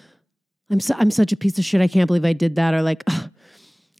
I'm, I'm such a piece of shit, I can't believe I did that, or like, I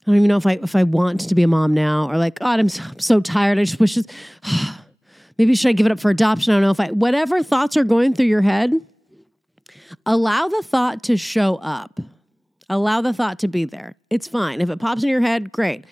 don't even know if I if I want to be a mom now, or like, God, I'm so, I'm so tired. I just wish this, maybe should I give it up for adoption? I don't know if I whatever thoughts are going through your head, allow the thought to show up. Allow the thought to be there. It's fine. If it pops in your head, great.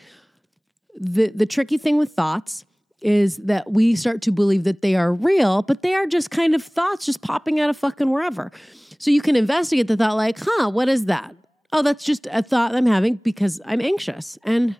The the tricky thing with thoughts is that we start to believe that they are real, but they are just kind of thoughts just popping out of fucking wherever. So you can investigate the thought like, huh, what is that? Oh, that's just a thought I'm having because I'm anxious. And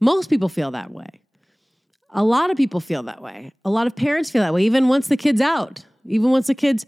most people feel that way. A lot of people feel that way. A lot of parents feel that way, even once the kid's out, even once the kid's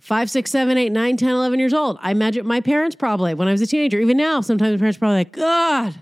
five, six, seven, eight, nine, 10, 11 years old. I imagine my parents probably, when I was a teenager, even now, sometimes my parents probably like, God,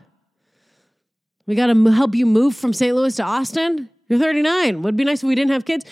we got to help you move from St. Louis to Austin. You're 39. Would be nice if we didn't have kids.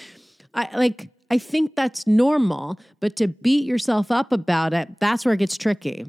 I like I think that's normal, but to beat yourself up about it, that's where it gets tricky.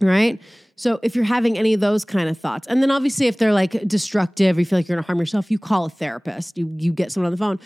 Right? So if you're having any of those kind of thoughts, and then obviously if they're like destructive, you feel like you're gonna harm yourself, you call a therapist. You you get someone on the phone.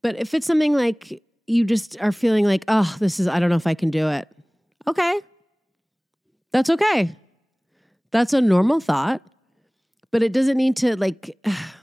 But if it's something like you just are feeling like, oh, this is I don't know if I can do it. Okay. That's okay. That's a normal thought but it doesn't need to like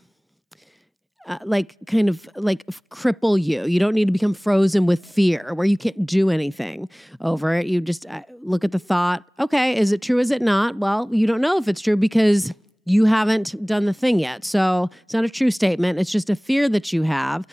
uh, like kind of like cripple you. You don't need to become frozen with fear where you can't do anything over it. You just uh, look at the thought, okay, is it true is it not? Well, you don't know if it's true because you haven't done the thing yet. So, it's not a true statement. It's just a fear that you have.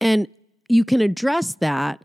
And you can address that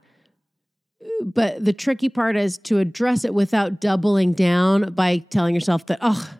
but the tricky part is to address it without doubling down by telling yourself that oh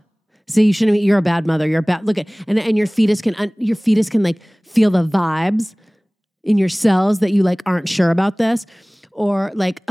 so you shouldn't. Be, You're a bad mother. You're a bad. Look at and and your fetus can your fetus can like feel the vibes in your cells that you like aren't sure about this, or like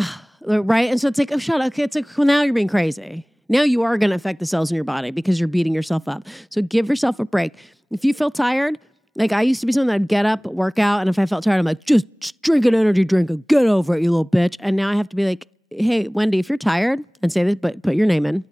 right. And so it's like oh shut up. Okay, it's like well now you're being crazy. Now you are going to affect the cells in your body because you're beating yourself up. So give yourself a break. If you feel tired, like I used to be someone that'd get up, work out, and if I felt tired, I'm like, just, just drink an energy drink and get over it, you little bitch. And now I have to be like, hey, Wendy, if you're tired, and say this, but put your name in.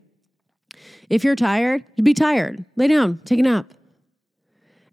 If you're tired, you'd be tired. Lay down, take a nap.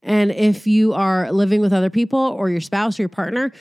And if you are living with other people or your spouse or your partner,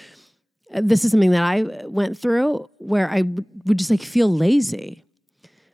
this is something that I went through where I would just like feel lazy.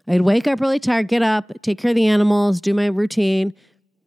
I'd wake up really tired, get up, take care of the animals, do my routine,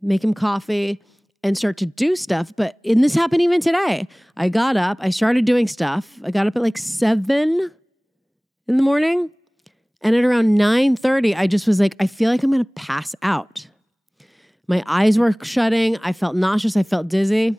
make him coffee, and start to do stuff. But and this happened even today. I got up, I started doing stuff. I got up at like seven in the morning. And at around 9:30, I just was like, I feel like I'm gonna pass out. My eyes were shutting. I felt nauseous. I felt dizzy.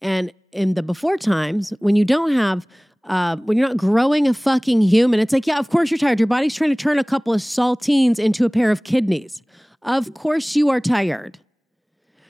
And in the before times, when you don't have uh, when you're not growing a fucking human, it's like, yeah, of course you're tired. Your body's trying to turn a couple of saltines into a pair of kidneys. Of course you are tired.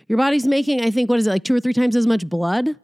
Your body's making, I think, what is it, like two or three times as much blood?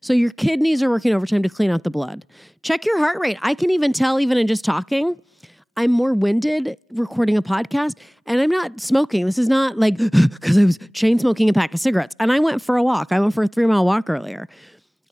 So your kidneys are working overtime to clean out the blood. Check your heart rate. I can even tell, even in just talking, I'm more winded recording a podcast and I'm not smoking. This is not like because I was chain smoking a pack of cigarettes. And I went for a walk. I went for a three mile walk earlier.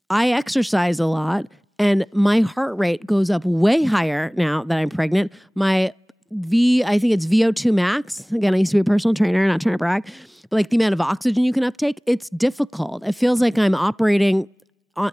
I exercise a lot and my heart rate goes up way higher now that I'm pregnant. My V, I think it's VO2 max. Again, I used to be a personal trainer, not trying to brag, but like the amount of oxygen you can uptake, it's difficult. It feels like I'm operating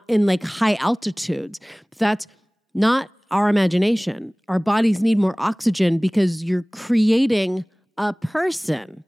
in like high altitudes. That's not our imagination. Our bodies need more oxygen because you're creating a person.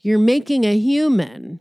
You're making a human.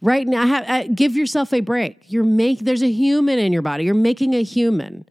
Right now, have, uh, give yourself a break. You're make there's a human in your body. You're making a human.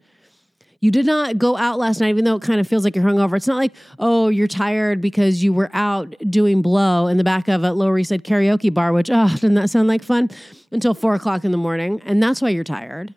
You did not go out last night, even though it kind of feels like you're hungover. It's not like, oh, you're tired because you were out doing blow in the back of a Lower East Side karaoke bar, which, oh, doesn't that sound like fun? Until four o'clock in the morning. And that's why you're tired.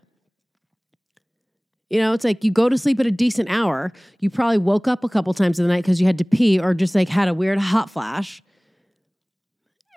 You know, it's like you go to sleep at a decent hour. You probably woke up a couple times in the night because you had to pee or just like had a weird hot flash.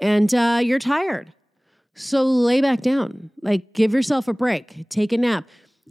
And uh, you're tired. So lay back down. Like give yourself a break. Take a nap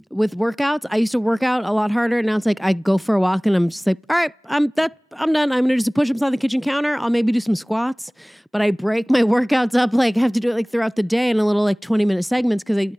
with workouts, I used to work out a lot harder. Now it's like I go for a walk and I'm just like, all right, I'm that I'm done. I'm gonna do some push-ups on the kitchen counter. I'll maybe do some squats, but I break my workouts up like I have to do it like throughout the day in a little like 20 minute segments because I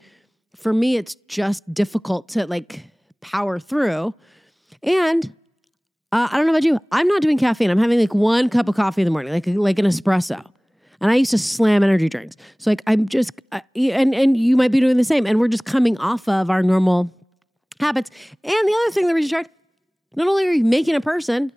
for me it's just difficult to like power through. And uh, I don't know about you. I'm not doing caffeine. I'm having like one cup of coffee in the morning, like like an espresso. And I used to slam energy drinks. So like I'm just and and you might be doing the same. And we're just coming off of our normal habits. And the other thing that we tried, not only are you making a person,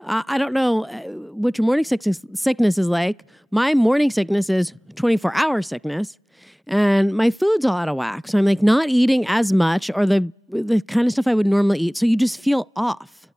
uh, I don't know uh, what your morning sickness, sickness is like. My morning sickness is 24 hour sickness, and my food's all out of whack. So I'm like not eating as much or the the kind of stuff I would normally eat. So you just feel off.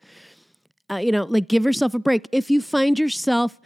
Uh, you know, like give yourself a break. If you find yourself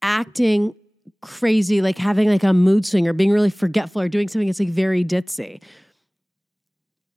acting crazy, like having like a mood swing or being really forgetful or doing something that's like very ditzy.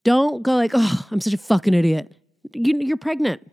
Don't go like, oh, I'm such a fucking idiot. You, you're pregnant.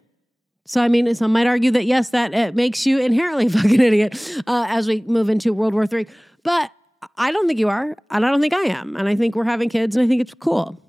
So, I mean, some might argue that yes, that it makes you inherently fucking idiot uh, as we move into World War III. But I don't think you are, and I don't think I am. And I think we're having kids, and I think it's cool.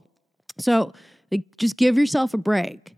So, like, just give yourself a break.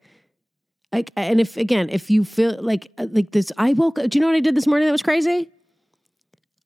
Like, and if again, if you feel like uh, like this, I woke. Up. Do you know what I did this morning that was crazy?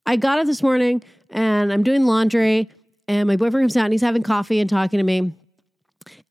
I got up this morning and I'm doing laundry, and my boyfriend comes out and he's having coffee and talking to me.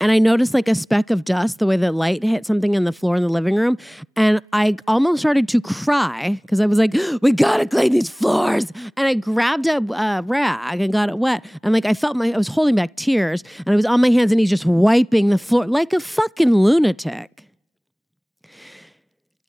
And I noticed like a speck of dust, the way that light hit something in the floor in the living room. And I almost started to cry because I was like, we gotta clean these floors. And I grabbed a uh, rag and got it wet. And like I felt my, I was holding back tears and I was on my hands and he's just wiping the floor like a fucking lunatic.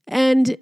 And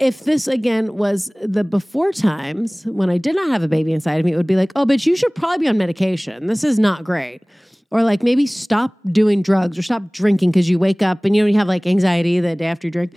if this again was the before times when I did not have a baby inside of me, it would be like, oh, but you should probably be on medication. This is not great. Or like maybe stop doing drugs or stop drinking because you wake up and you know you have like anxiety the day after you drink.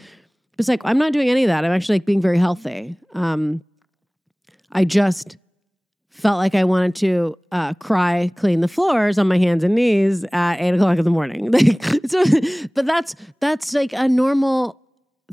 It's like I'm not doing any of that. I'm actually like being very healthy. Um, I just felt like I wanted to uh, cry, clean the floors on my hands and knees at eight o'clock in the morning. so, but that's that's like a normal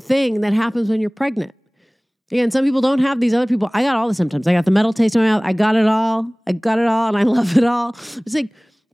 thing that happens when you're pregnant. Again, some people don't have these other people. I got all the symptoms. I got the metal taste in my mouth. I got it all. I got it all and I love it all. It's like,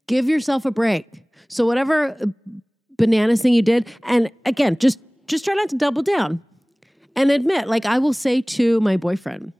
give yourself a break. So whatever bananas thing you did, and again, just just try not to double down and admit, like I will say to my boyfriend,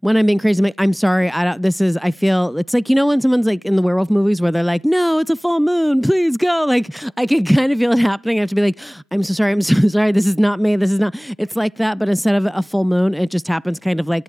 when I'm being crazy, I'm like, I'm sorry. I don't, this is, I feel, it's like, you know, when someone's like in the werewolf movies where they're like, no, it's a full moon, please go. Like, I can kind of feel it happening. I have to be like, I'm so sorry. I'm so sorry. This is not me. This is not, it's like that. But instead of a full moon, it just happens kind of like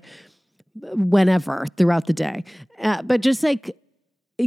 whenever throughout the day. Uh, but just like,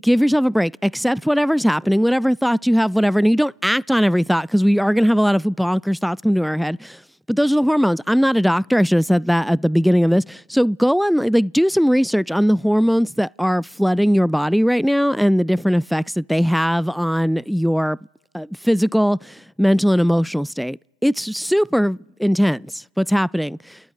give yourself a break accept whatever's happening whatever thoughts you have whatever and you don't act on every thought because we are going to have a lot of bonkers thoughts come to our head but those are the hormones. I'm not a doctor. I should have said that at the beginning of this. So go on, like, do some research on the hormones that are flooding your body right now and the different effects that they have on your uh, physical, mental, and emotional state. It's super intense what's happening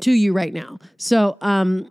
to you right now. So, um,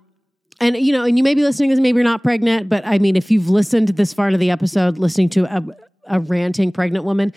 and you know, and you may be listening to this, maybe you're not pregnant, but I mean, if you've listened this far into the episode, listening to a, a ranting pregnant woman,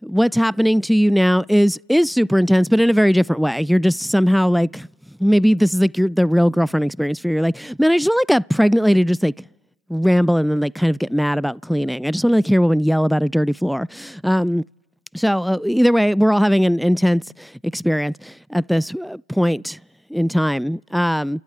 what's happening to you now is is super intense, but in a very different way. You're just somehow like maybe this is like your the real girlfriend experience for you. You're like, man, I just want like a pregnant lady to just like ramble and then like kind of get mad about cleaning. I just want to like hear a woman yell about a dirty floor. Um, So, uh, either way, we're all having an intense experience at this point in time. Um,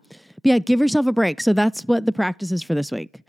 but yeah, give yourself a break. So, that's what the practice is for this week.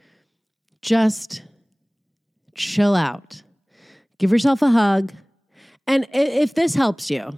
Just chill out, give yourself a hug. And if this helps you,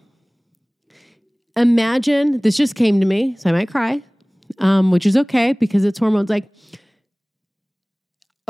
imagine this just came to me, so I might cry, um, which is okay because it's hormones. Like,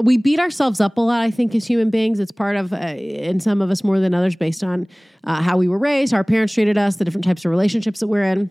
we beat ourselves up a lot, I think, as human beings. It's part of, uh, and some of us more than others, based on uh, how we were raised, how our parents treated us, the different types of relationships that we're in.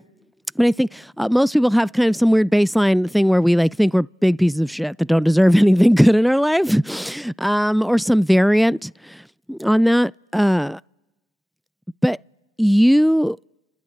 But I think uh, most people have kind of some weird baseline thing where we like think we're big pieces of shit that don't deserve anything good in our life, um, or some variant on that. Uh, but you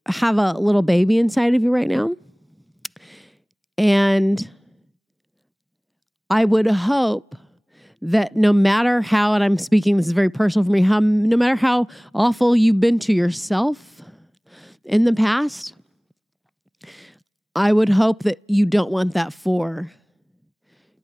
have a little baby inside of you right now, and I would hope that no matter how, and I'm speaking, this is very personal for me, how no matter how awful you've been to yourself in the past, I would hope that you don't want that for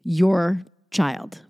your child.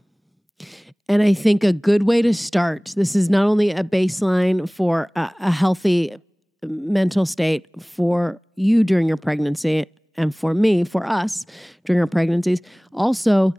And I think a good way to start this is not only a baseline for a, a healthy mental state for you during your pregnancy and for me, for us during our pregnancies, also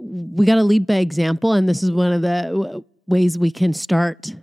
we got to lead by example. And this is one of the ways we can start,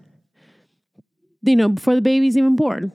you know, before the baby's even born,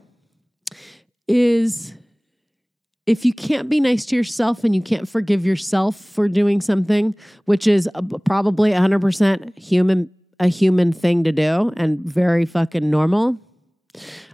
is if you can't be nice to yourself and you can't forgive yourself for doing something, which is probably 100% human, a human thing to do and very fucking normal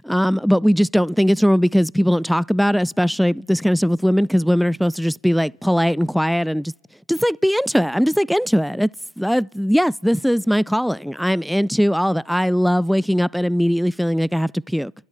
um, but we just don't think it's normal because people don't talk about it, especially this kind of stuff with women, because women are supposed to just be like polite and quiet and just just like be into it. I'm just like into it. It's uh, yes, this is my calling. I'm into all of it. I love waking up and immediately feeling like I have to puke,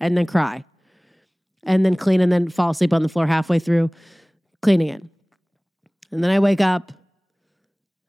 and then cry, and then clean, and then fall asleep on the floor halfway through cleaning it, and then I wake up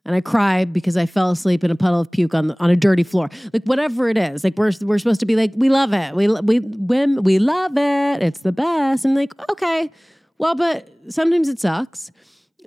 and I cry because I fell asleep in a puddle of puke on the, on a dirty floor. Like whatever it is, like we're we're supposed to be like we love it, we we when we love it, it's the best, and like okay, well, but sometimes it sucks,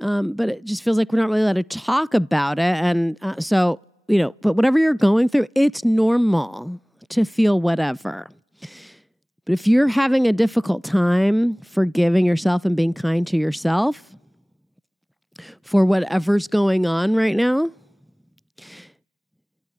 um, but it just feels like we're not really allowed to talk about it, and uh, so you know, but whatever you're going through, it's normal to feel whatever. But if you're having a difficult time forgiving yourself and being kind to yourself, for whatever's going on right now,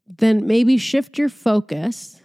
then maybe shift your focus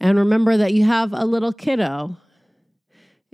and remember that you have a little kiddo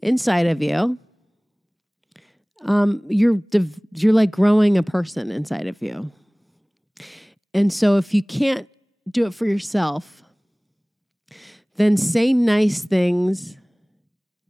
inside of you. Um, you're you're like growing a person inside of you, and so if you can't do it for yourself, then say nice things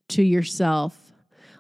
to yourself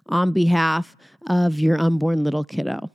on behalf of your unborn little kiddo.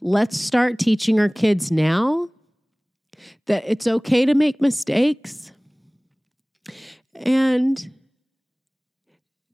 Let's start teaching our kids now that it's okay to make mistakes and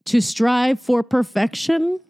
to strive for perfection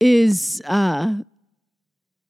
is uh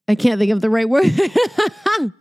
I can't think of the right word.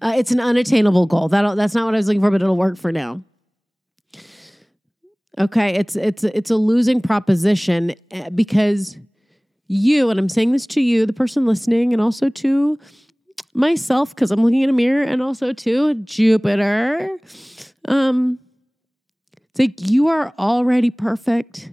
uh, it's an unattainable goal. That that's not what I was looking for, but it'll work for now. Okay, it's it's it's a losing proposition eh, because you and I'm saying this to you, the person listening, and also to myself because I'm looking in a mirror, and also to Jupiter. Um, it's like you are already perfect.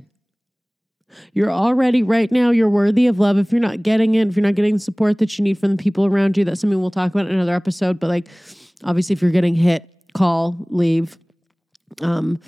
You're already right now, you're worthy of love. If you're not getting it, if you're not getting the support that you need from the people around you, that's something we'll talk about in another episode. But like, obviously, if you're getting hit, call, leave. Um,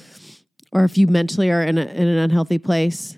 or if you mentally are in, a, in an unhealthy place,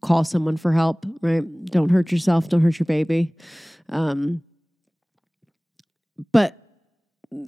call someone for help, right? Don't hurt yourself, don't hurt your baby. Um, but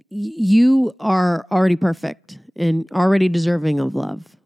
you are already perfect and already deserving of love.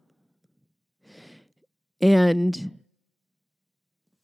And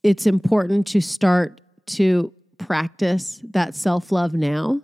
it's important to start to practice that self love now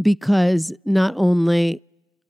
because not only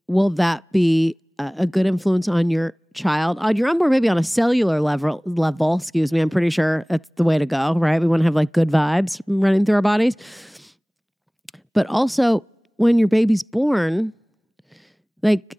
will that be a good influence on your child on your unborn maybe on a cellular level level excuse me i'm pretty sure that's the way to go right? We want to have like good vibes running through our bodies. But also when your baby's born like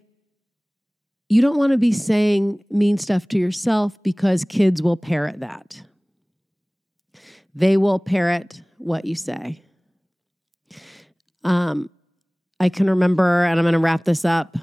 you don't want to be saying mean stuff to yourself because kids will parrot that they will parrot what you say Um, I can remember, and I'm going to wrap this up.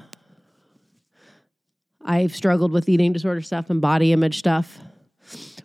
I've struggled with eating disorder stuff and body image stuff,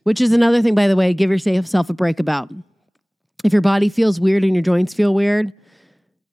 which is another thing, by the way, give yourself a break about. If your body feels weird and your joints feel weird,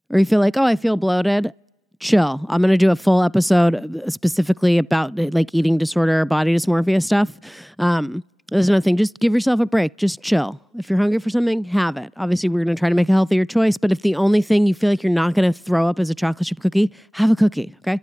or you feel like, oh, I feel bloated, chill. I'm going to do a full episode specifically about like eating disorder, body dysmorphia stuff. Um, there's another thing. Just give yourself a break. Just chill. If you're hungry for something, have it. Obviously, we're going to try to make a healthier choice. But if the only thing you feel like you're not going to throw up is a chocolate chip cookie, have a cookie. Okay.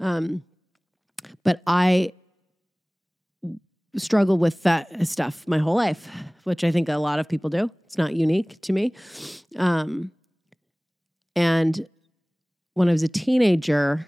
Um, but I struggle with that stuff my whole life, which I think a lot of people do. It's not unique to me. Um, and when I was a teenager,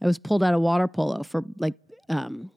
I was pulled out of water polo for like, um,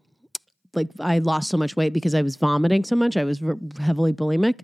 like I lost so much weight because I was vomiting so much. I was heavily bulimic.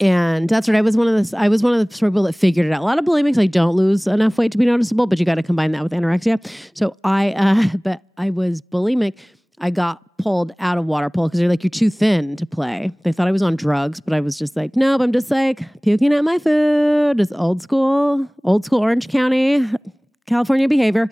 And that's what I was one of the I was one of the people that figured it out. A lot of bulimics like don't lose enough weight to be noticeable, but you got to combine that with anorexia. So I, uh, but I was bulimic. I got pulled out of water polo because they're like, you're too thin to play. They thought I was on drugs, but I was just like, nope, I'm just like puking at my food. It's old school, old school Orange County, California behavior.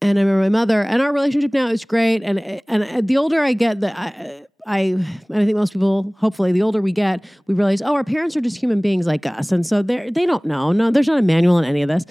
And I remember my mother, and our relationship now is great. And and the older I get, the I, I I think most people, hopefully, the older we get, we realize, oh, our parents are just human beings like us, and so they they don't know. No, there's not a manual in any of this.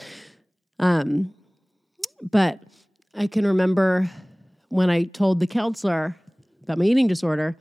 Um, but I can remember when I told the counselor about my eating disorder.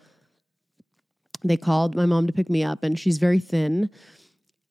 They called my mom to pick me up, and she's very thin.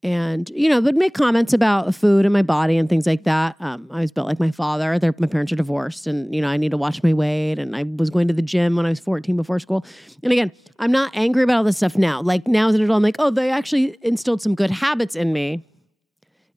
And you know would make comments about food and my body and things like that. Um, i was built like my father They're, my parents are divorced and you know i need to watch my weight and i was going to the gym when i was 14 before school. And again i'm not angry about all this stuff now. Like now as an adult i'm like oh they actually instilled some good habits in me.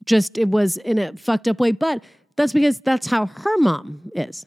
Just it was in a fucked up way but that's because that's how her mom is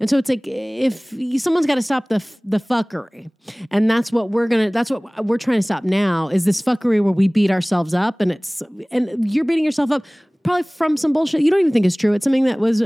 and so it's like if someone's got to stop the the fuckery, and that's what we're gonna. That's what we're trying to stop now. Is this fuckery where we beat ourselves up, and it's and you're beating yourself up probably from some bullshit you don't even think is true. It's something that was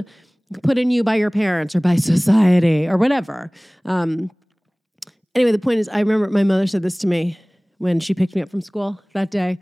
put in you by your parents or by society or whatever. Um, anyway, the point is, I remember my mother said this to me when she picked me up from school that day,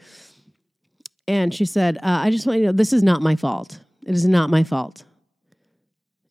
and she said, uh, "I just want you to know this is not my fault. It is not my fault."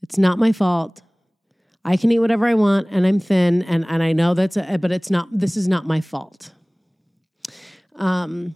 It's not my fault. I can eat whatever I want and I'm thin and, and I know that's a, but it's not this is not my fault. Um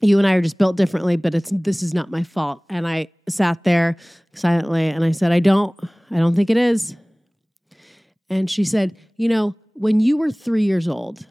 you and I are just built differently, but it's this is not my fault. And I sat there silently and I said, I don't, I don't think it is. And she said, You know, when you were three years old,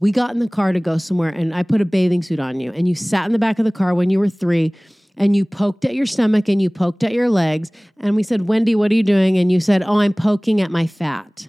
we got in the car to go somewhere and I put a bathing suit on you and you sat in the back of the car when you were three and you poked at your stomach and you poked at your legs. And we said, Wendy, what are you doing? And you said, Oh, I'm poking at my fat.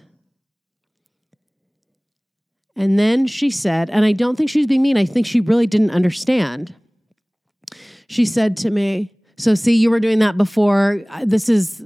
And then she said, and I don't think she's being mean, I think she really didn't understand. She said to me, So, see, you were doing that before. This is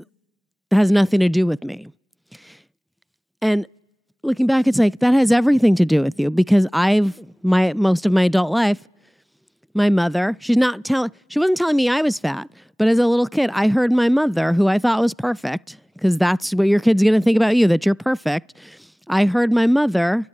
has nothing to do with me. And looking back, it's like that has everything to do with you because I've my most of my adult life my mother. She's not telling she wasn't telling me I was fat, but as a little kid, I heard my mother, who I thought was perfect, because that's what your kid's gonna think about you, that you're perfect. I heard my mother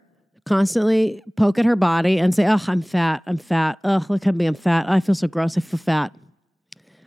constantly poke at her body and say, Oh, I'm fat, I'm fat. Oh, look at me, I'm fat. Oh, I feel so gross, I feel fat.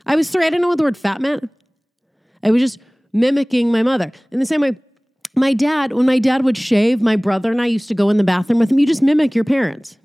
I was three, I didn't know what the word fat meant. I was just mimicking my mother. In the same way, my dad, when my dad would shave, my brother and I used to go in the bathroom with him. You just mimic your parents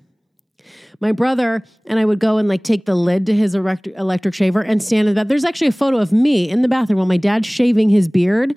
my brother and I would go and like take the lid to his electric, electric shaver and stand in the bath. There's actually a photo of me in the bathroom while my dad's shaving his beard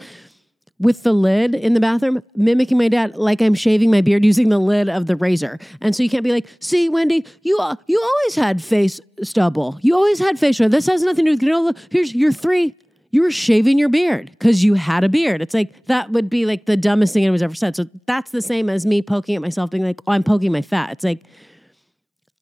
with the lid in the bathroom, mimicking my dad like I'm shaving my beard using the lid of the razor. And so you can't be like, "See, Wendy, you you always had face stubble. You always had facial. This has nothing to do with granola. Here's your three. You were shaving your beard because you had a beard. It's like that would be like the dumbest thing anyone's ever said. So that's the same as me poking at myself, being like, "Oh, I'm poking my fat." It's like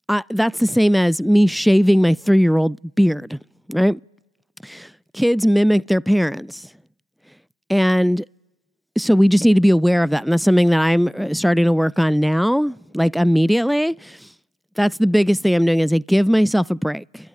I, that's the same as me shaving my three year old beard, right? Kids mimic their parents. And so we just need to be aware of that. And that's something that I'm uh, starting to work on now, like immediately. That's the biggest thing I'm doing is I give myself a break.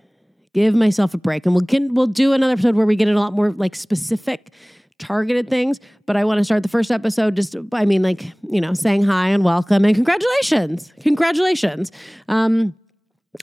Give myself a break. And we'll get, we'll do another episode where we get a lot more like specific targeted things, but I want to start the first episode just, I mean, like, you know, saying hi and welcome and congratulations. Congratulations. Um,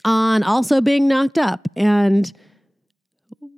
on also being knocked up. And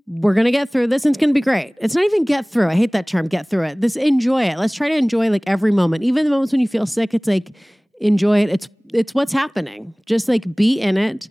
we're going to get through this and it's going to be great. It's not even get through. I hate that term, get through it. This enjoy it. Let's try to enjoy like every moment. Even the moments when you feel sick, it's like enjoy it. It's it's what's happening. Just like be in it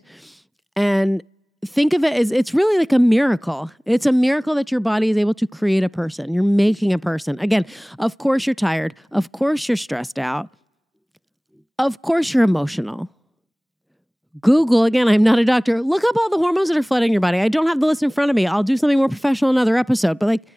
and think of it as it's really like a miracle. It's a miracle that your body is able to create a person. You're making a person. Again, of course you're tired. Of course you're stressed out. Of course you're emotional. Google, again, I'm not a doctor. Look up all the hormones that are flooding your body. I don't have the list in front of me. I'll do something more professional another episode. But like,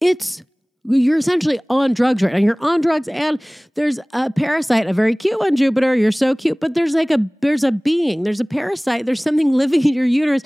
it's you're essentially on drugs right now. You're on drugs, and there's a parasite, a very cute one, Jupiter. You're so cute, but there's like a there's a being, there's a parasite, there's something living in your uterus,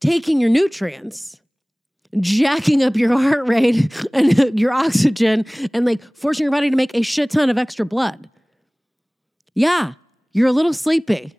taking your nutrients, jacking up your heart rate and your oxygen, and like forcing your body to make a shit ton of extra blood. Yeah, you're a little sleepy.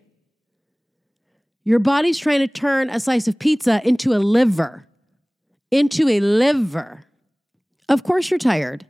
Your body's trying to turn a slice of pizza into a liver, into a liver. Of course, you're tired.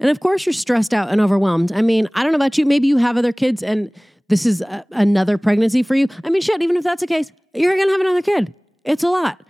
And of course, you're stressed out and overwhelmed. I mean, I don't know about you. Maybe you have other kids and this is a, another pregnancy for you. I mean, shit, even if that's the case, you're going to have another kid. It's a lot.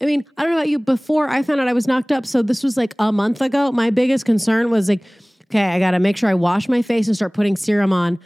I mean, I don't know about you. Before I found out I was knocked up, so this was like a month ago, my biggest concern was like, okay, I got to make sure I wash my face and start putting serum on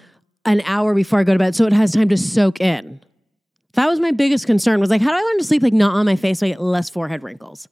an hour before I go to bed so it has time to soak in. That was my biggest concern was like, how do I learn to sleep like not on my face so I get less forehead wrinkles?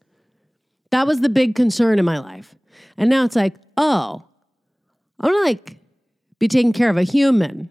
That was the big concern in my life. And now it's like, oh, I want to like be taking care of a human,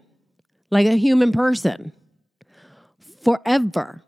like a human person forever.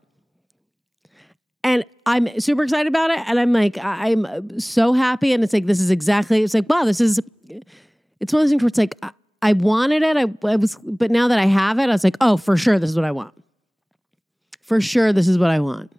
And I'm super excited about it. And I'm like, I'm so happy. And it's like, this is exactly, it's like, wow, this is, it's one of those things where it's like, I wanted it. I, I was, but now that I have it, I was like, oh, for sure, this is what I want. For sure, this is what I want.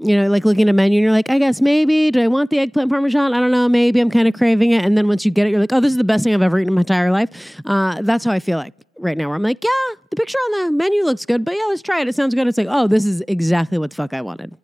You know, like looking at a menu and you're like, I guess maybe, do I want the eggplant parmesan? I don't know, maybe I'm kind of craving it. And then once you get it, you're like, oh, this is the best thing I've ever eaten in my entire life. Uh, that's how I feel like right now, where I'm like, yeah, the picture on the menu looks good, but yeah, let's try it. It sounds good. It's like, oh, this is exactly what the fuck I wanted.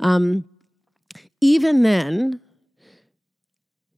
Um, even then,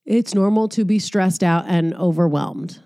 it's normal to be stressed out and overwhelmed.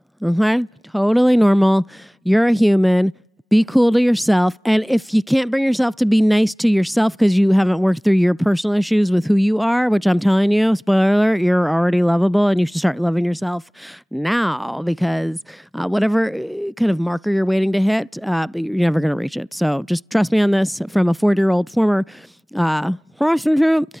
Okay? Totally normal. You're a human. Be cool to yourself. And if you can't bring yourself to be nice to yourself because you haven't worked through your personal issues with who you are, which I'm telling you, spoiler alert, you're already lovable and you should start loving yourself now because uh, whatever uh, kind of marker you're waiting to hit, uh, you're never going to reach it. So just trust me on this from a 40 year old former uh, prostitute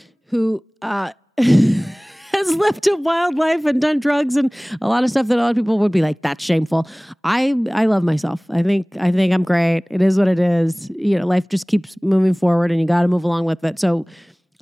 who. Uh, has lived a wild life and done drugs and a lot of stuff that a lot of people would be like, that's shameful. I I love myself. I think I think I'm great. It is what it is. You know, life just keeps moving forward and you got to move along with it. So,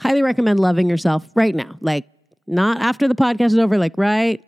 highly recommend loving yourself right now. Like not after the podcast is over, like right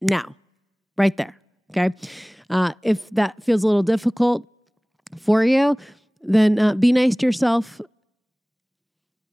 now, right there. Okay. Uh, if that feels a little difficult for you, then uh, be nice to yourself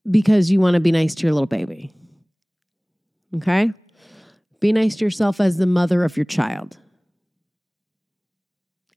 because you want to be nice to your little baby. Okay? Be nice to yourself as the mother of your child.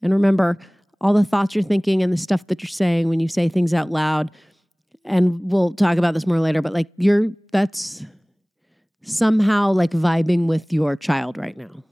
And remember, all the thoughts you're thinking and the stuff that you're saying when you say things out loud, and we'll talk about this more later, but like you're, that's somehow like vibing with your child right now.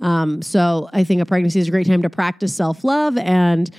Um, so I think a pregnancy is a great time to practice self love and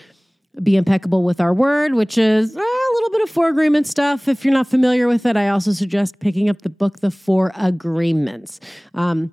be impeccable with our word, which is uh, a little bit of four agreement stuff. If you're not familiar with it, I also suggest picking up the book, The Four Agreements. Um,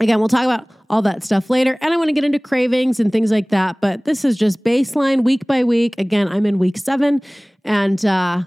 again, we'll talk about all that stuff later. And I want to get into cravings and things like that. But this is just baseline week by week. Again, I'm in week seven and, uh,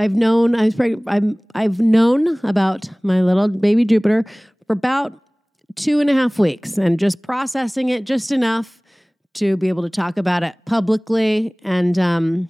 I've known I was pregnant, I'm I've known about my little baby Jupiter for about two and a half weeks and just processing it just enough to be able to talk about it publicly. And um,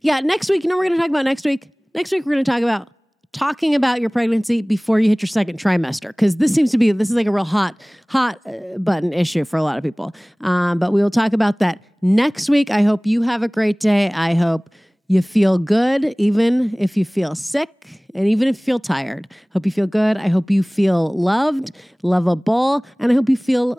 yeah, next week, you know, we're going to talk about next week. Next week, we're going to talk about talking about your pregnancy before you hit your second trimester because this seems to be this is like a real hot hot uh, button issue for a lot of people um, but we will talk about that next week i hope you have a great day i hope you feel good even if you feel sick and even if you feel tired hope you feel good i hope you feel loved lovable and i hope you feel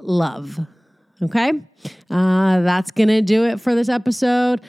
love Okay. Uh, that's to do it for this episode.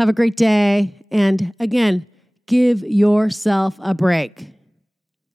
Have a great day. And again, give yourself a break.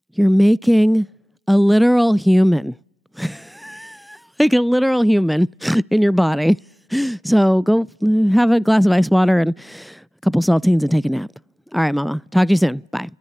You're making a literal human. like a literal human in your body. So go have a glass of ice water and a couple saltines and take a nap. All right, mama. Talk to you soon. Bye.